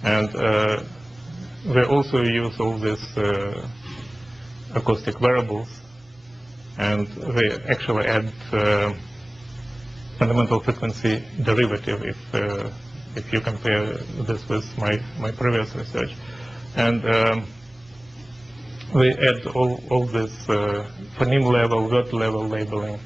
And uh, we also use all these uh, acoustic variables. And we actually add fundamental frequency derivative if uh, if you compare this with my my previous research, and um, we add all all this uh, phoneme level, word level labeling,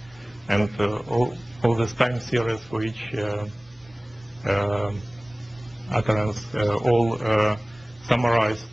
and uh, all all this time series for each uh, um, utterance, uh, all uh, summarized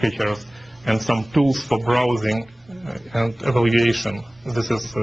features, and some tools for browsing and evaluation. This is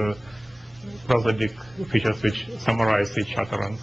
prosodic features which summarize each utterance,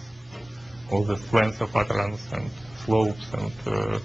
all the length of utterance and slopes and uh,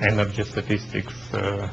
energy statistics, uh,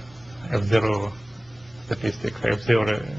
F0 statistics, F0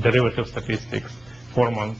derivative statistics, formants.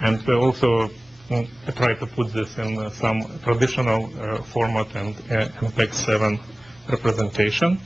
And we also mm, try to put this in uh, some traditional uh, format and uh, MPEG-7 representation.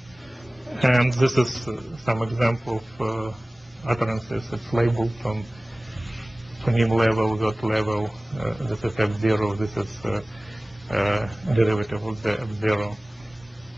And this is some example of uh, utterances. It's labeled on phoneme level, word level, uh, this is F0, this is uh, uh, derivative of the F0.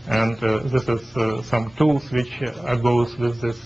And uh, this is uh, some tools which goes with this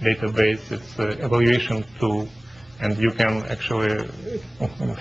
database. It's evaluation tool, and you can actually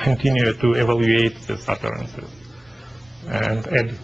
continue to evaluate these utterances and add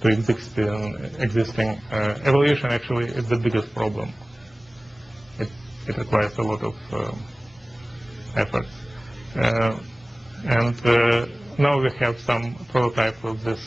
to existing, existing uh, evaluation actually is the biggest problem. It, it requires a lot of um, effort. Uh, and uh, now we have some prototypes of this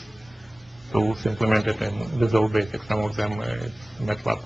tools implemented in Visual Basic. Some of them uh, it's MATLAB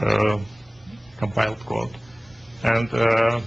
uh, compiled code. And uh,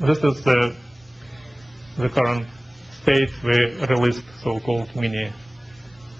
this is the, the current state. We released so-called mini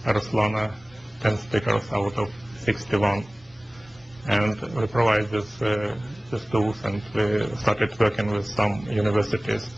Ruslana 10 speakers out of 61. And we provide this, uh, these tools and we started working with some universities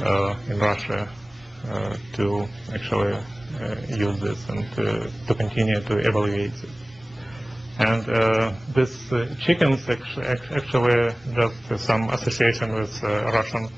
uh, in Russia uh, to actually uh, use this and uh, to continue to evaluate it. And uh, this uh, chickens actually, actually just some association with Russian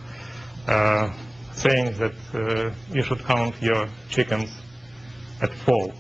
saying that you should count your chickens at fall.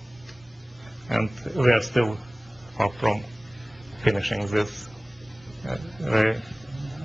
And we are still far from finishing this. Uh, we,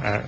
uh,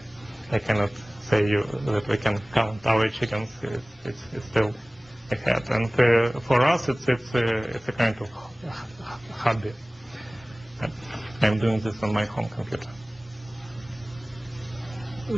I cannot say you that we can count our chickens. It's, it's, it's still ahead. And uh, for us, it's it's uh, it's a kind of hobby. I'm doing this on my home computer.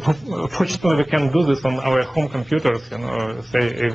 Fortunately, we can do this on our home computers. You know, say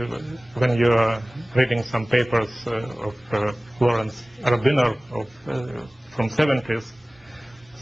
when you are reading some papers uh, of uh, Lawrence Rabiner of uh, from 70s,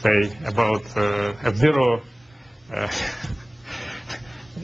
say about uh, F-Zero. Uh, he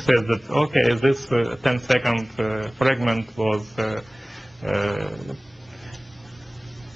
says that okay, this uh, 10 second uh, fragment was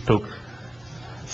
took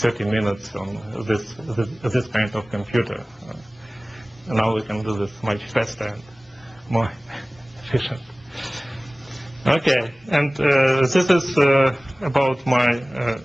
30 minutes on this this, this kind of computer. Uh, now we can do this much faster and more efficient. Okay, and uh, this is uh, about my uh,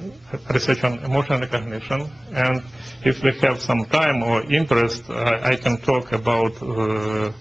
research on emotion recognition. And if we have some time or interest, I, I can talk about uh,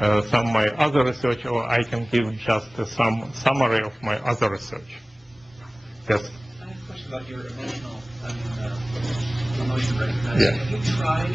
uh, some of my other research, or I can give just uh, some summary of my other research. Yes. I have a question about your emotional, I mean, uh, emotion recognition. Yeah. Have you tried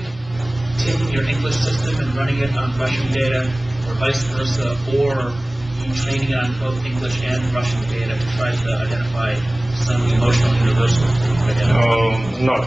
taking your English system and running it on Russian data, or vice versa, or you training it on both English and Russian data to try to identify some emotional universals that you could identify? Um, no,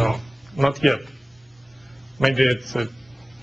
no, not yet. Maybe it's, uh,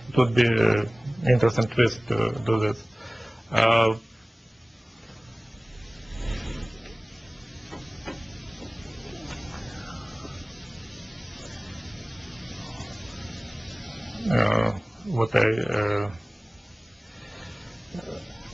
it would be an interesting twist to do this. Uh, what I uh,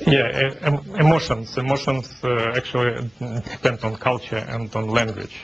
yeah, em- emotions. Emotions uh, actually depend on culture and on language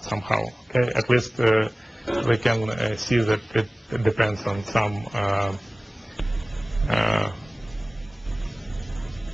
somehow. Okay, at least uh, we can uh, see that it depends on some uh, uh,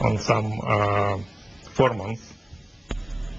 on some uh, formants,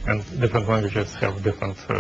and different languages have different uh,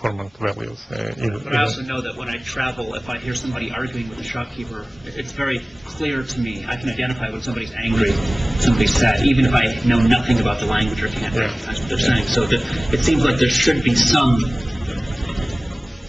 formant values. Uh, even- But I also know that when I travel, if I hear somebody arguing with a shopkeeper, it's very clear to me. I can identify when somebody's angry, somebody's sad, even if I know nothing about the language or can't Yeah. recognize what they're saying. So the- it seems like there should be some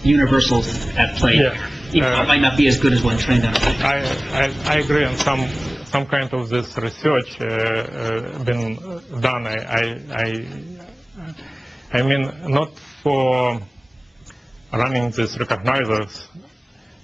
universals at play. Yeah. Even though Uh, it might not be as good as one trained on. I, I, I agree on some some kind of this research uh, uh, been done. I, I, I, I mean, not for running these recognizers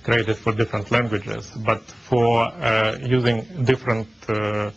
created for different languages, but for uh, using different uh,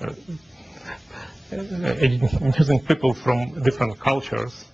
uh, using people from different cultures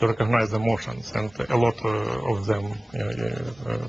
to recognize emotions, and a lot uh, of them, you know, uh,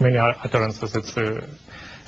many utterances, it's a,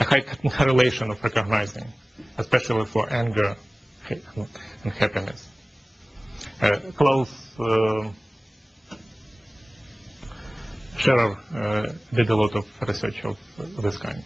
a high correlation of recognizing, especially for anger and happiness. Uh, Klaus uh, Scherer uh, did a lot of research of this kind.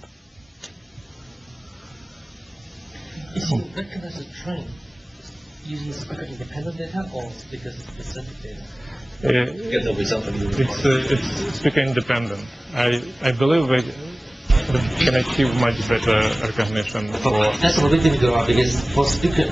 Is your recognizer trained using speaker independent data or speaker specific data? Uh, Get the result of your It's, uh, it's speaker independent. I, I believe we, can achieve much better recognition for That's a little bit difficult because for speaker,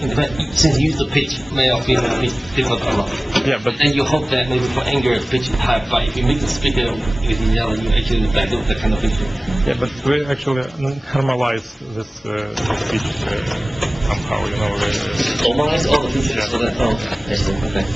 since you use the pitch, male, female, pitch different a lot. yeah, but And you hope that maybe for anger, pitch is high, but if you make the speaker with yellow, you actually dilute the kind of picture. yeah, but we actually normalize this uh, this pitch uh, somehow, you know. Normalize all the features Yeah. so that, oh, I see, okay.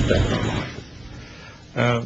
uh,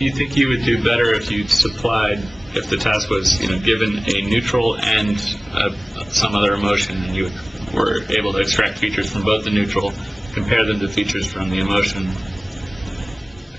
you think you would do better if you supplied, if the task was, you know, given a neutral and uh, some other emotion, and you were able to extract features from both the neutral, compare them to features from the emotion,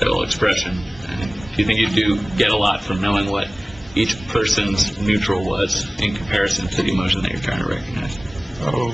ill expression? And do you think you'd do get a lot from knowing what each person's neutral was in comparison to the emotion that you're trying to recognize? Oh,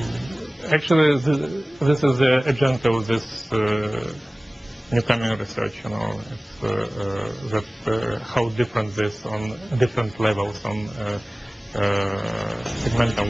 actually, this is the agenda of this uh, new coming research. You know, that uh, how different this on different levels on uh, uh, segmental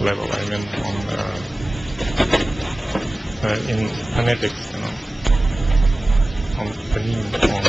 level. I mean, on uh, uh, in phonetics, you know, on phoneme, on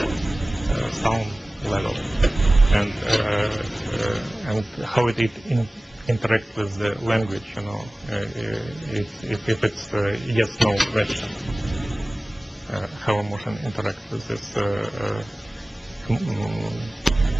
uh, sound level, and uh, uh, and how it, it in, interact with the language, you know, uh, uh, if, if, it's a yes-no question, uh, how emotion interacts with this uh, uh,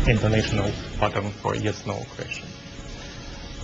intonational pattern for yes-no question.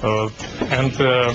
Uh, and uh,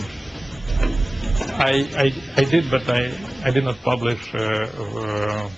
I, I, I did, but I, I did not publish uh, uh,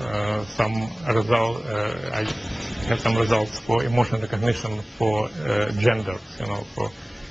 uh, some result. Uh, I had some results for emotion recognition for uh, genders, you know, for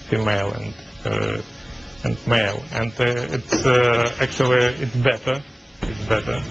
female and uh, and male, and uh, it's uh, actually it's better. It's better,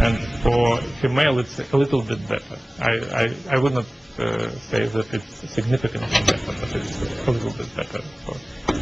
and for female it's a little bit better. I I, I would not uh, say that it's significantly better, but it's a little bit better for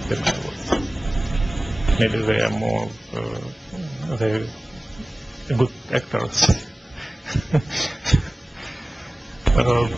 female. Maybe they are more uh, they good actors. uh,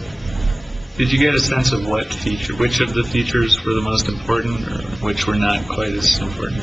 Did you get a sense of what feature, which of the features were the most important, or which were not quite as important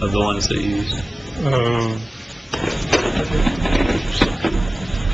of the ones that you used?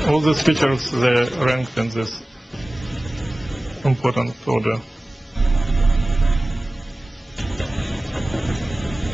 All these features they ranked in this important order.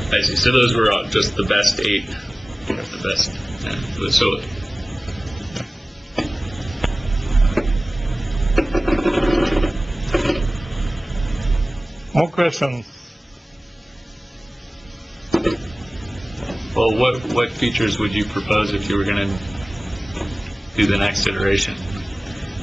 I see. So those were uh, just the best eight, the best. Yeah. So More questions? Well, what, what features would you propose if you were going to do the next iteration?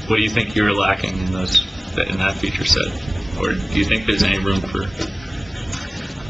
What do you think you're lacking in those, in that feature set? Or do you think there's any room for,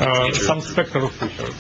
Uh, some spectral features.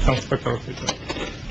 Some spectral features.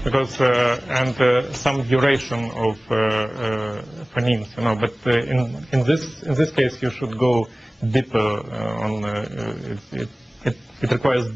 Because, uh, and uh, some duration of uh, uh, phonemes, you know, but uh, in, in this, in this case you should go deeper uh, on, uh, uh, it, it, it, it requires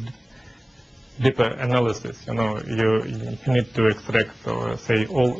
deeper analysis, you know, you, you need to extract, or say, all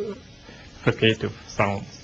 fricative sounds,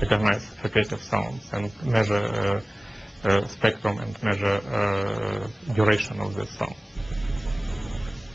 recognize fricative sounds, and measure uh, uh, spectrum and measure uh, duration of the sound.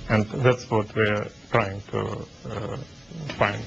And that's what we're trying to uh, find.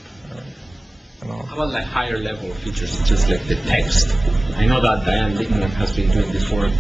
Uh. How about like higher level features, just like the text? I know that Diane Litman has been doing this work,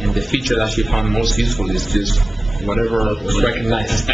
and the feature that she found most useful is just whatever was recognized.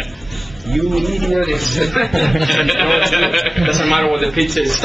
you idiot! Doesn't matter what the pitch is.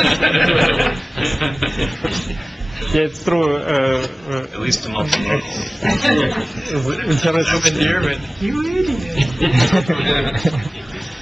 Yeah, it's true. Uh, uh, at least a multimodal? there is I'm in German. You idiot!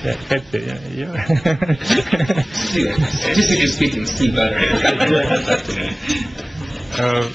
yeah, happy, yeah, yeah. Statistically speaking, still better. Uh,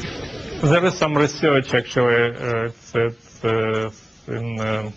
there is some research actually. Uh, uh, in uh,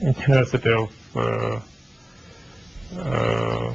University of uh, uh,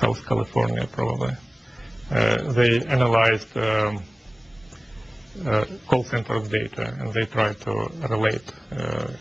South California, probably. Uh, they analyzed um, call center data and they try to relate,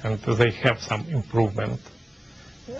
and they have some improvement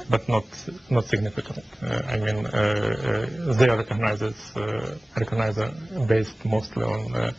but not not significant. Uh, I mean, uh, uh, they recognize it's uh, recognizer based mostly on. Uh,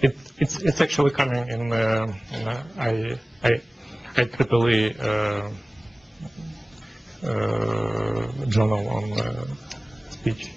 it, it's it's actually coming in, in I I IEEE uh, uh, journal on speech.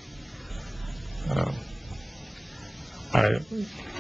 I,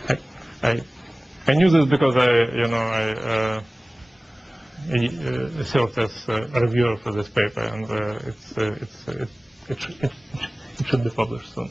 I, I, I knew this because I, you know, I uh, uh, served as a reviewer for this paper, and uh, it's, uh, it's, it, it, it, should be published soon.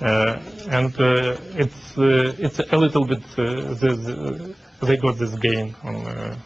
Uh, and uh, it's, uh, it's a little bit, uh, uh, they got this gain on uh,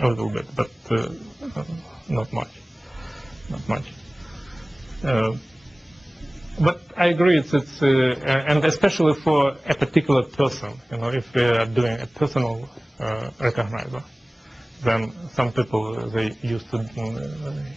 a little bit, but uh, not much, not much. Uh, but I agree, it's, it's uh, and especially for a particular person, you know, if we are doing a personal uh, recognizer, then some people they used to uh,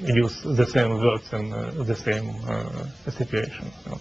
use the same words in uh, the same uh, situation. know.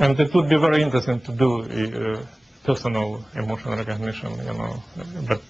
And it would be very interesting to do personal emotion recognition, you know, but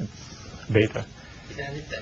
it's data,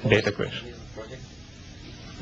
data question.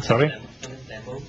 Sorry? Any demos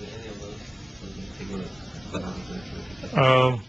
in any of those? We can take a look. Um,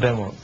demos.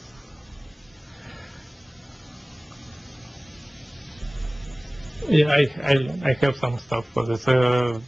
Yeah, I, I, I have some stuff for this. Uh,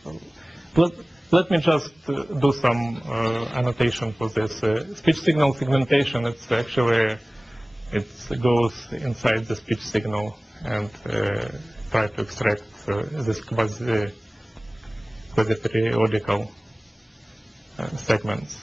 let, let me just uh, do some uh, annotation for this. Uh, speech signal segmentation, it's actually, it goes inside the speech signal and uh, try to extract uh, this quasi, quasi-periodical segments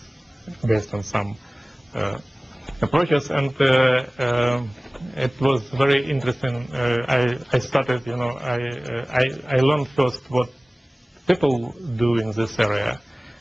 based on some approaches, and uh, um, it was very interesting. Uh, I, I started, you know, I, uh, I, I learned first what people do in this area,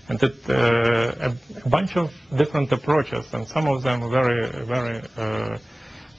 and it, uh, a, bunch of different approaches, and some of them very, very uh,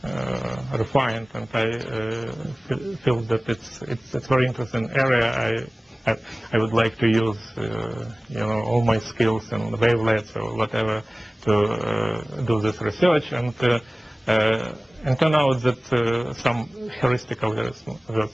uh, refined, and I uh, feel, feel that it's, it's, it's very interesting area. I, I, I would like to use, uh, you know, all my skills and wavelets or whatever to uh, do this research, and uh, uh, and turn out that uh, some heuristic algorithm uh,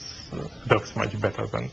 works much better than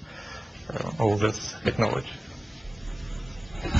uh, all this technology.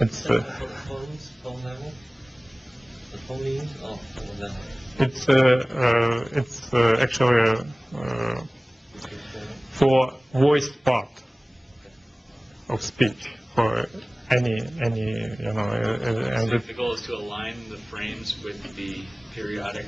it's uh, For phones, phone level? The phone means, oh, it's uh, uh, it's uh, actually uh, for voiced part of speech for any any you know uh, uh, and So it, the goal is to align the frames with the periodic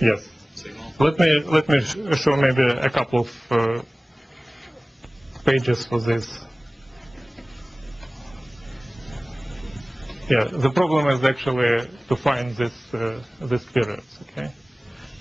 yes. signal? let me let me sh- show maybe a couple of uh, pages for this. Yeah the problem is actually to find this uh, this periods okay?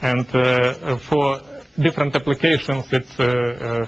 And uh, for different applications it's uh,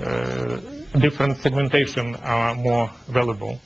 uh, uh, different segmentation are more valuable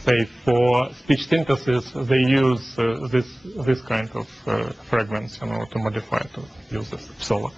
say for speech synthesis they use uh, this this kind of uh, fragments in order to modify to use this PSOLA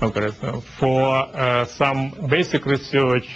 algorithm. For uh, some basic research,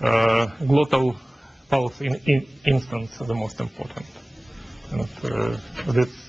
glottal pulse in, in instance is the most important. And this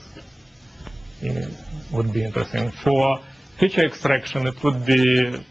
would be interesting. For feature extraction, it would be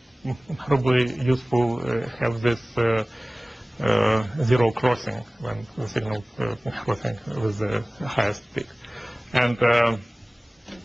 probably useful uh, have this uh, uh, zero crossing when the signal uh, crossing with the highest peak. And uh,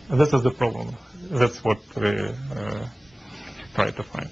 this is the problem. That's what we uh, try to find.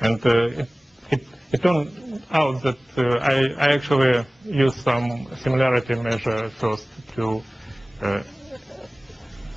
And it, it, it turned out that I, I actually used some similarity measure first to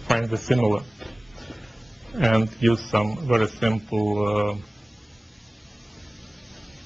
find the similar and use some very simple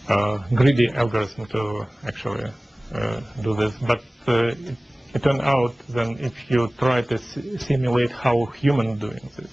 uh, uh, greedy algorithm to actually uh, do this. But uh, it, it turned out then if you try to si- simulate how human doing this,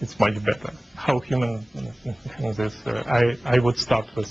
it's much better. How human doing this, uh, I, I would start with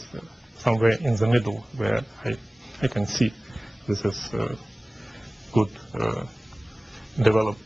somewhere in the middle where I, I can see this is uh, good developed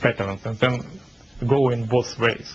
patterns and then go in both ways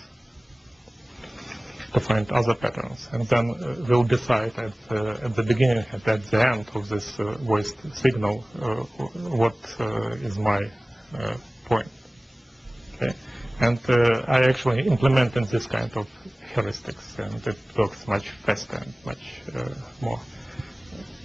to find other patterns. And then uh, we'll decide at, uh, at the beginning and at the end of this uh, signal uh, what uh, is my uh, point. Okay? And I actually implemented this kind of heuristics and it works much faster and much more,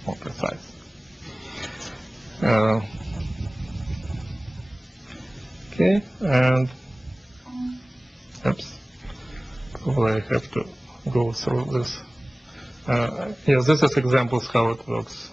more precise. Okay, and oops, probably I have to go through this. Uh, yeah, this is examples how it works.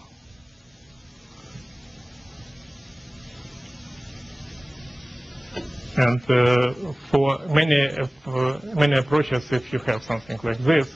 And uh, for many uh, many approaches, if you have something like this,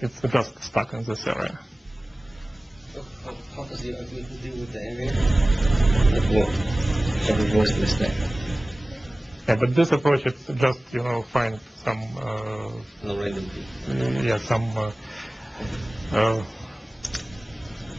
it's just stuck in this area. How, does the algorithm deal with the area? What? Every voice mistake. Yeah, but this approach is just you know find some uh, No random yeah some uh, uh,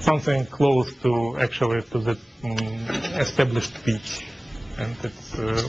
something close to actually to the mm, established speech, and it's uh,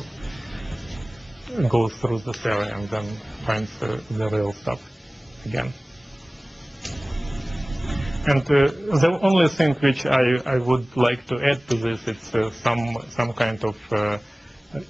goes through the area and then finds uh, the real stuff again. And uh, the only thing which I, I would like to add to this is uh, some some kind of uh,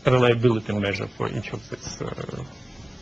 reliability measure for each of these uh,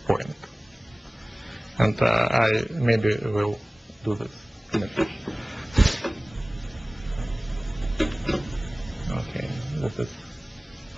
points. And uh, I maybe will do this a. Okay, this is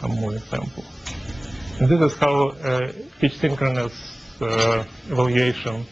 a more example. And this is how uh, synchronous uh, evaluation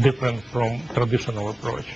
different from traditional approach.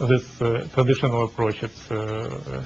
This uh, traditional approach it's uh,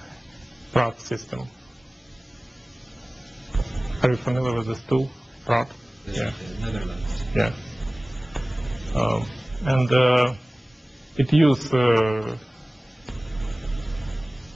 Praat system. Are you familiar with this tool, Praat? Yeah. Netherlands. Yeah. Um, and uh, it uses uh,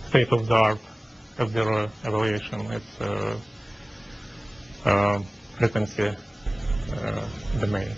state-of-the-art FZero evaluation. It's uh, uh, frequency uh, domain.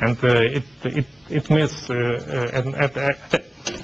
And uh, it, it, it means, uh, uh, and, and, uh,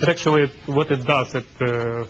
actually what it does, it uh,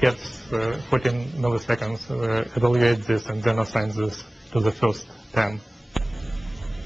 gets uh, 14 milliseconds, uh, evaluates this, and then assigns this to the first 10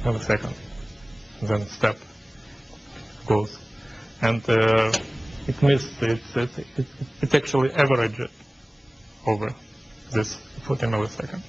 milliseconds. Then step goes. And uh, it missed, it's, it's, it, it actually averaged over this 14 milliseconds.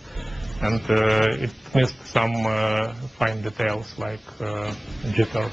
And uh, it missed some uh, fine details like uh, jitter.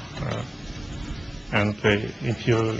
Uh, and uh, if you,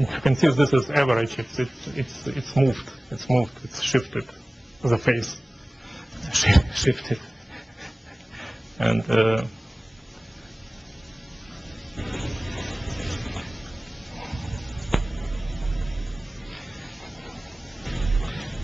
you can see this is average, it's, it's, it's, it's moved, it's moved, it's shifted, the face shi- shifted. And uh,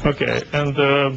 Okay, and uh,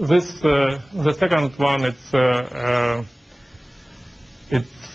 this uh, the second one it's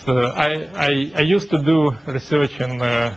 uh, I, I I used to do research in uh,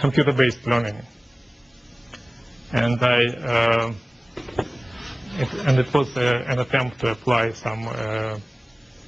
computer-based learning, and I uh, it, and it was uh, an attempt to apply some uh,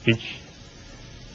speech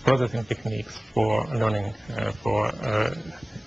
processing techniques for learning uh, for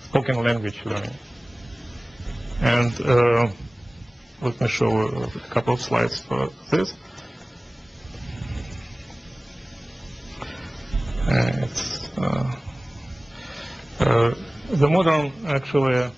spoken language learning, and. Let me show a couple of slides for this. Uh, it's, uh, uh, the modern actually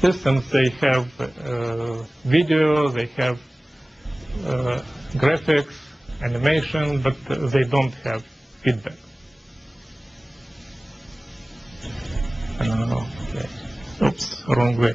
systems they have uh, video, they have uh, graphics, animation, but they don't have feedback. Uh. Oops, wrong way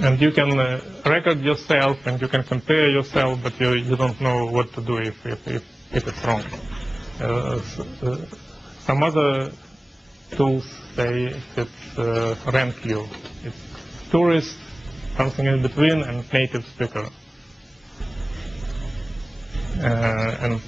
and you can uh, record yourself and you can compare yourself, but you, you don't know what to do if, if, if, it's wrong. Uh, uh, some other tools say it's uh, rank you. It's tourist, something in between, and native speaker. And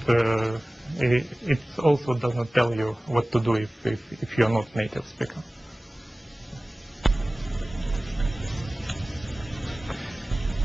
it, it also does not tell you what to do if, if, if you're not native speaker.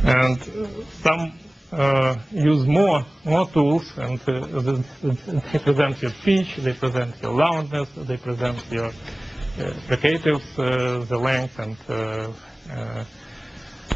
and some uh, use more more tools and uh, th- th- they present your pitch, they present your loudness, they present your uh, fricatives, uh, the length and uh, uh,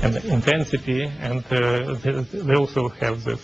and intensity, and uh, they, they also have this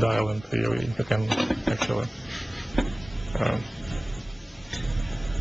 dial, and you, you can actually. Uh,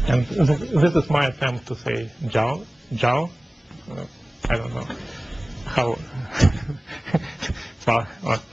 and th- this is my attempt to say Jao. Uh, I don't know how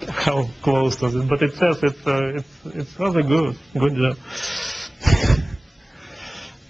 how close was it, but it says it's uh, it's it's rather good, good job.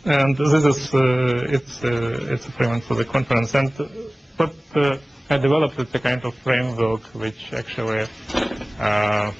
and this is uh, it's uh, it's a framework for the conference, and but uh, I developed it's a kind of framework which actually uh,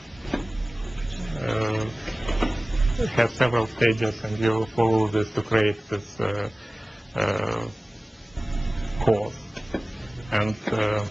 uh, has several stages, and you follow this to create this course. And uh,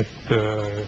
it uh,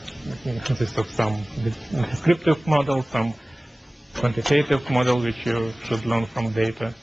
consists of some descriptive model, some quantitative model which you should learn from data,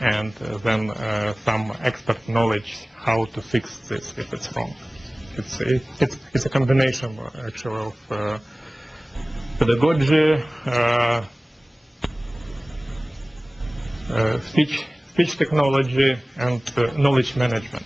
and uh, then some expert knowledge how to fix this if it's wrong. It's it's, it's a combination actually of pedagogy, uh, uh, speech speech technology, and uh, knowledge management.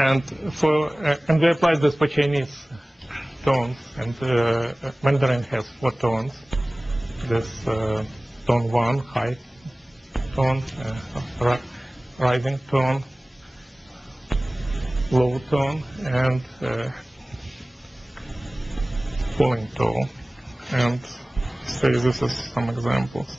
And for uh, and we applied this for Chinese tones, and uh, Mandarin has four tones. This uh, tone one, high tone, uh, rising tone, low tone, and uh, falling tone. And say this is some examples.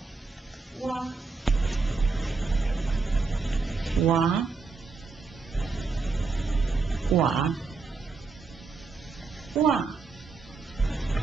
哇哇哇哇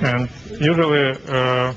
And usually, uh,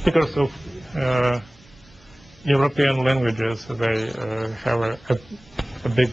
speakers of uh, European languages, they uh, have a, a, a big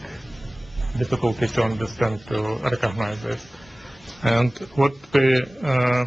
difficulty to understand, to recognize this. And what we uh,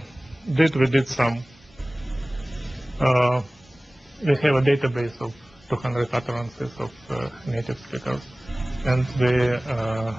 did, we did some, uh, we have a database of 200 utterances of uh, native speakers, and we uh,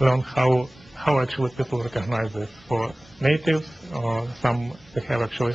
learn how how actually people recognize this for natives, or some they have actually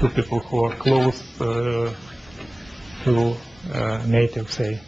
two people who are close uh, to uh, native, say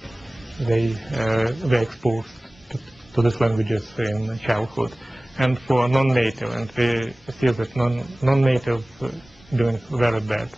they uh, were exposed to, to these languages in childhood, and for non-native, and we see that non non-native uh, doing very bad.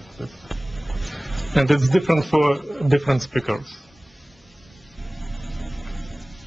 And it's different for different speakers.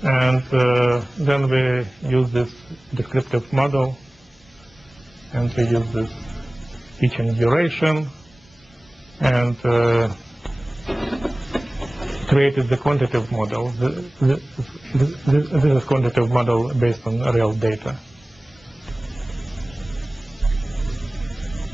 And uh, then we use this descriptive model, and we use this teaching duration, and uh, created the quantitative model. The, the, the, this is quantitative model based on real data.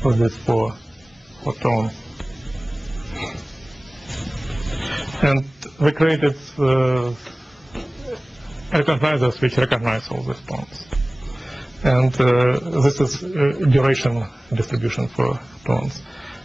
For this four, four tones. And we created uh, recognizers which recognize all these tones. And uh, this is uh, duration distribution for tones.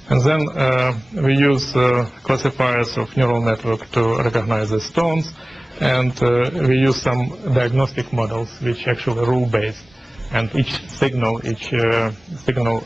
And then uh, we use uh, classifiers of neural network to recognize these tones. And uh, we use some diagnostic models which actually rule-based. And each signal, each uh, signal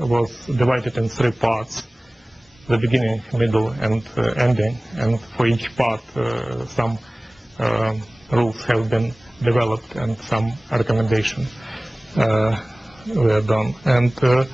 was divided in three parts the beginning, middle, and ending. And for each part, some rules have been developed and some recommendations uh, were done. And uh,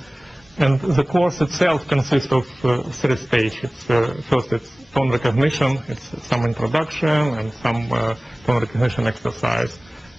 and the course itself consists of uh, three stages. Uh, first, it's tone recognition. It's some introduction and some uh, tone recognition exercise,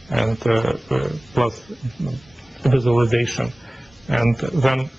and uh, plus visualization. And then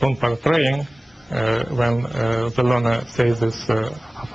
tone portraying, when the learner says this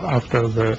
after the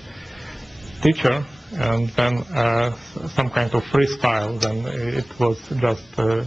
teacher, and then uh, some kind of freestyle, then it was just uh,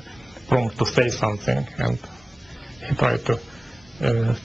prompt to say something, and he tried to uh,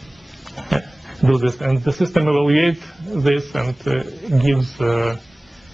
do this. And the system evaluates this and uh, gives uh,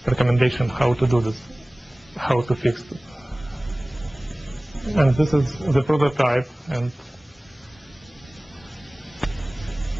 recommendation how to do this, how to fix it. And this is the prototype, and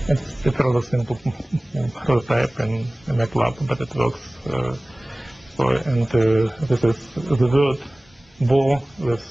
it's a rather simple prototype in, in MATLAB, but it works. Uh, for, and uh, this is the word bo with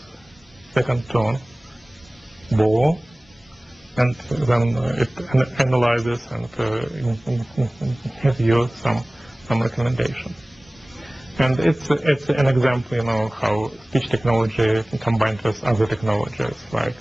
second tone, bo, and then it an- analyzes and uh, gives you some some recommendation. And it's it's an example, you know, how speech technology combined with other technologies like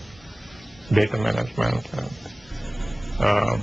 data management and uh,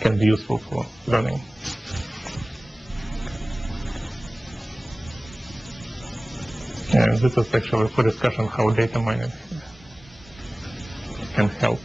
can be useful for learning. And this is actually for discussion how data mining can help.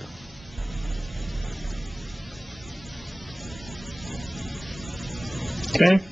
Okay.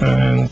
And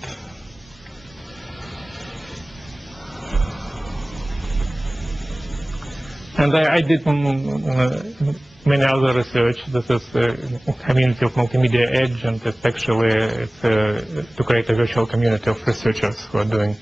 and I, I did um, uh, many other research. This is a community of multimedia edge, and it's actually it's, uh, to create a virtual community of researchers who are doing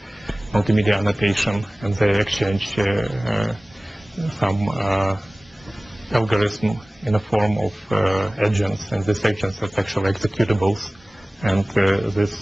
multimedia annotation, and they exchange uh, uh, some uh, algorithm in the form of uh, agents, and these agents are actually executables, and uh, this.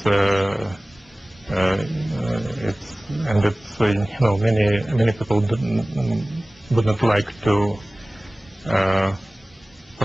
It's and it's you know many many people would not like to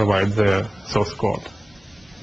provide the source code,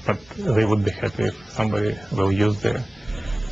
but they would be happy if somebody will use the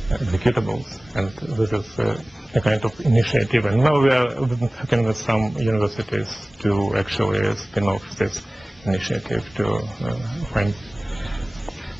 executables, and this is uh, a kind of initiative. And now we are working with some universities to actually spin off this initiative to uh, find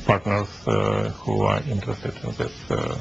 partners uh, who are interested in this. Uh,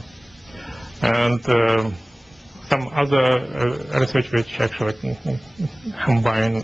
and uh, some other uh, research which actually combine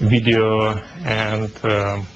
video and um,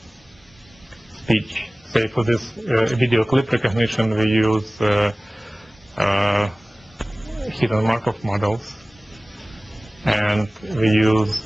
speech. Say for this uh, video clip recognition, we use uh, uh, hidden Markov models, and we use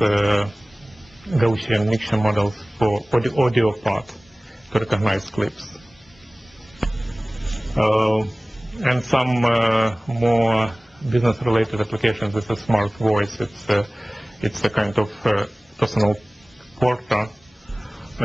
Gaussian mixture models for audio, audio part to recognize clips. Uh, and some uh, more business-related applications. Is smart voice. It's uh, it's a kind of personal portal, uh,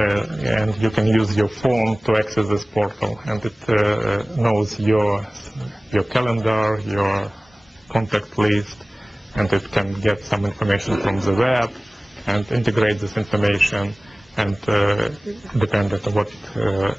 and you can use your phone to access this portal, and it uh, knows your your calendar, your contact list, and it can get some information from the web and integrate this information and uh, depending on what uh,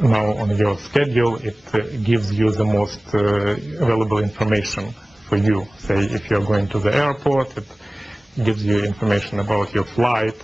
now on your schedule, it uh, gives you the most uh, available information for you. Say if you're going to the airport, it gives you information about your flight,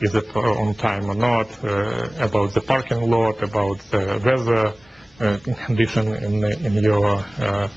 is it uh, on time or not, uh, about the parking lot, about the weather uh, condition in, in your uh,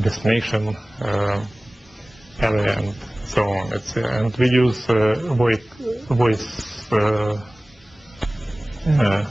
destination uh, area and so on. It's, and we use uh, voice, voice uh, uh,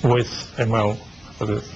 voice ML for this.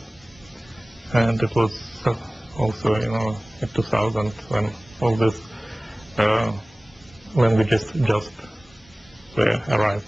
And it was uh, also, you know, in 2000 when all this uh, languages just were arrived.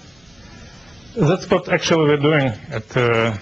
That's what actually we're doing. At, uh,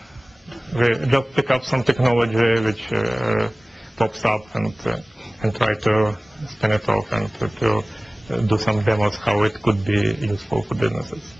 we just pick up some technology which uh, pops up and uh, and try to spin it off and to, uh, do some demos how it could be useful for businesses.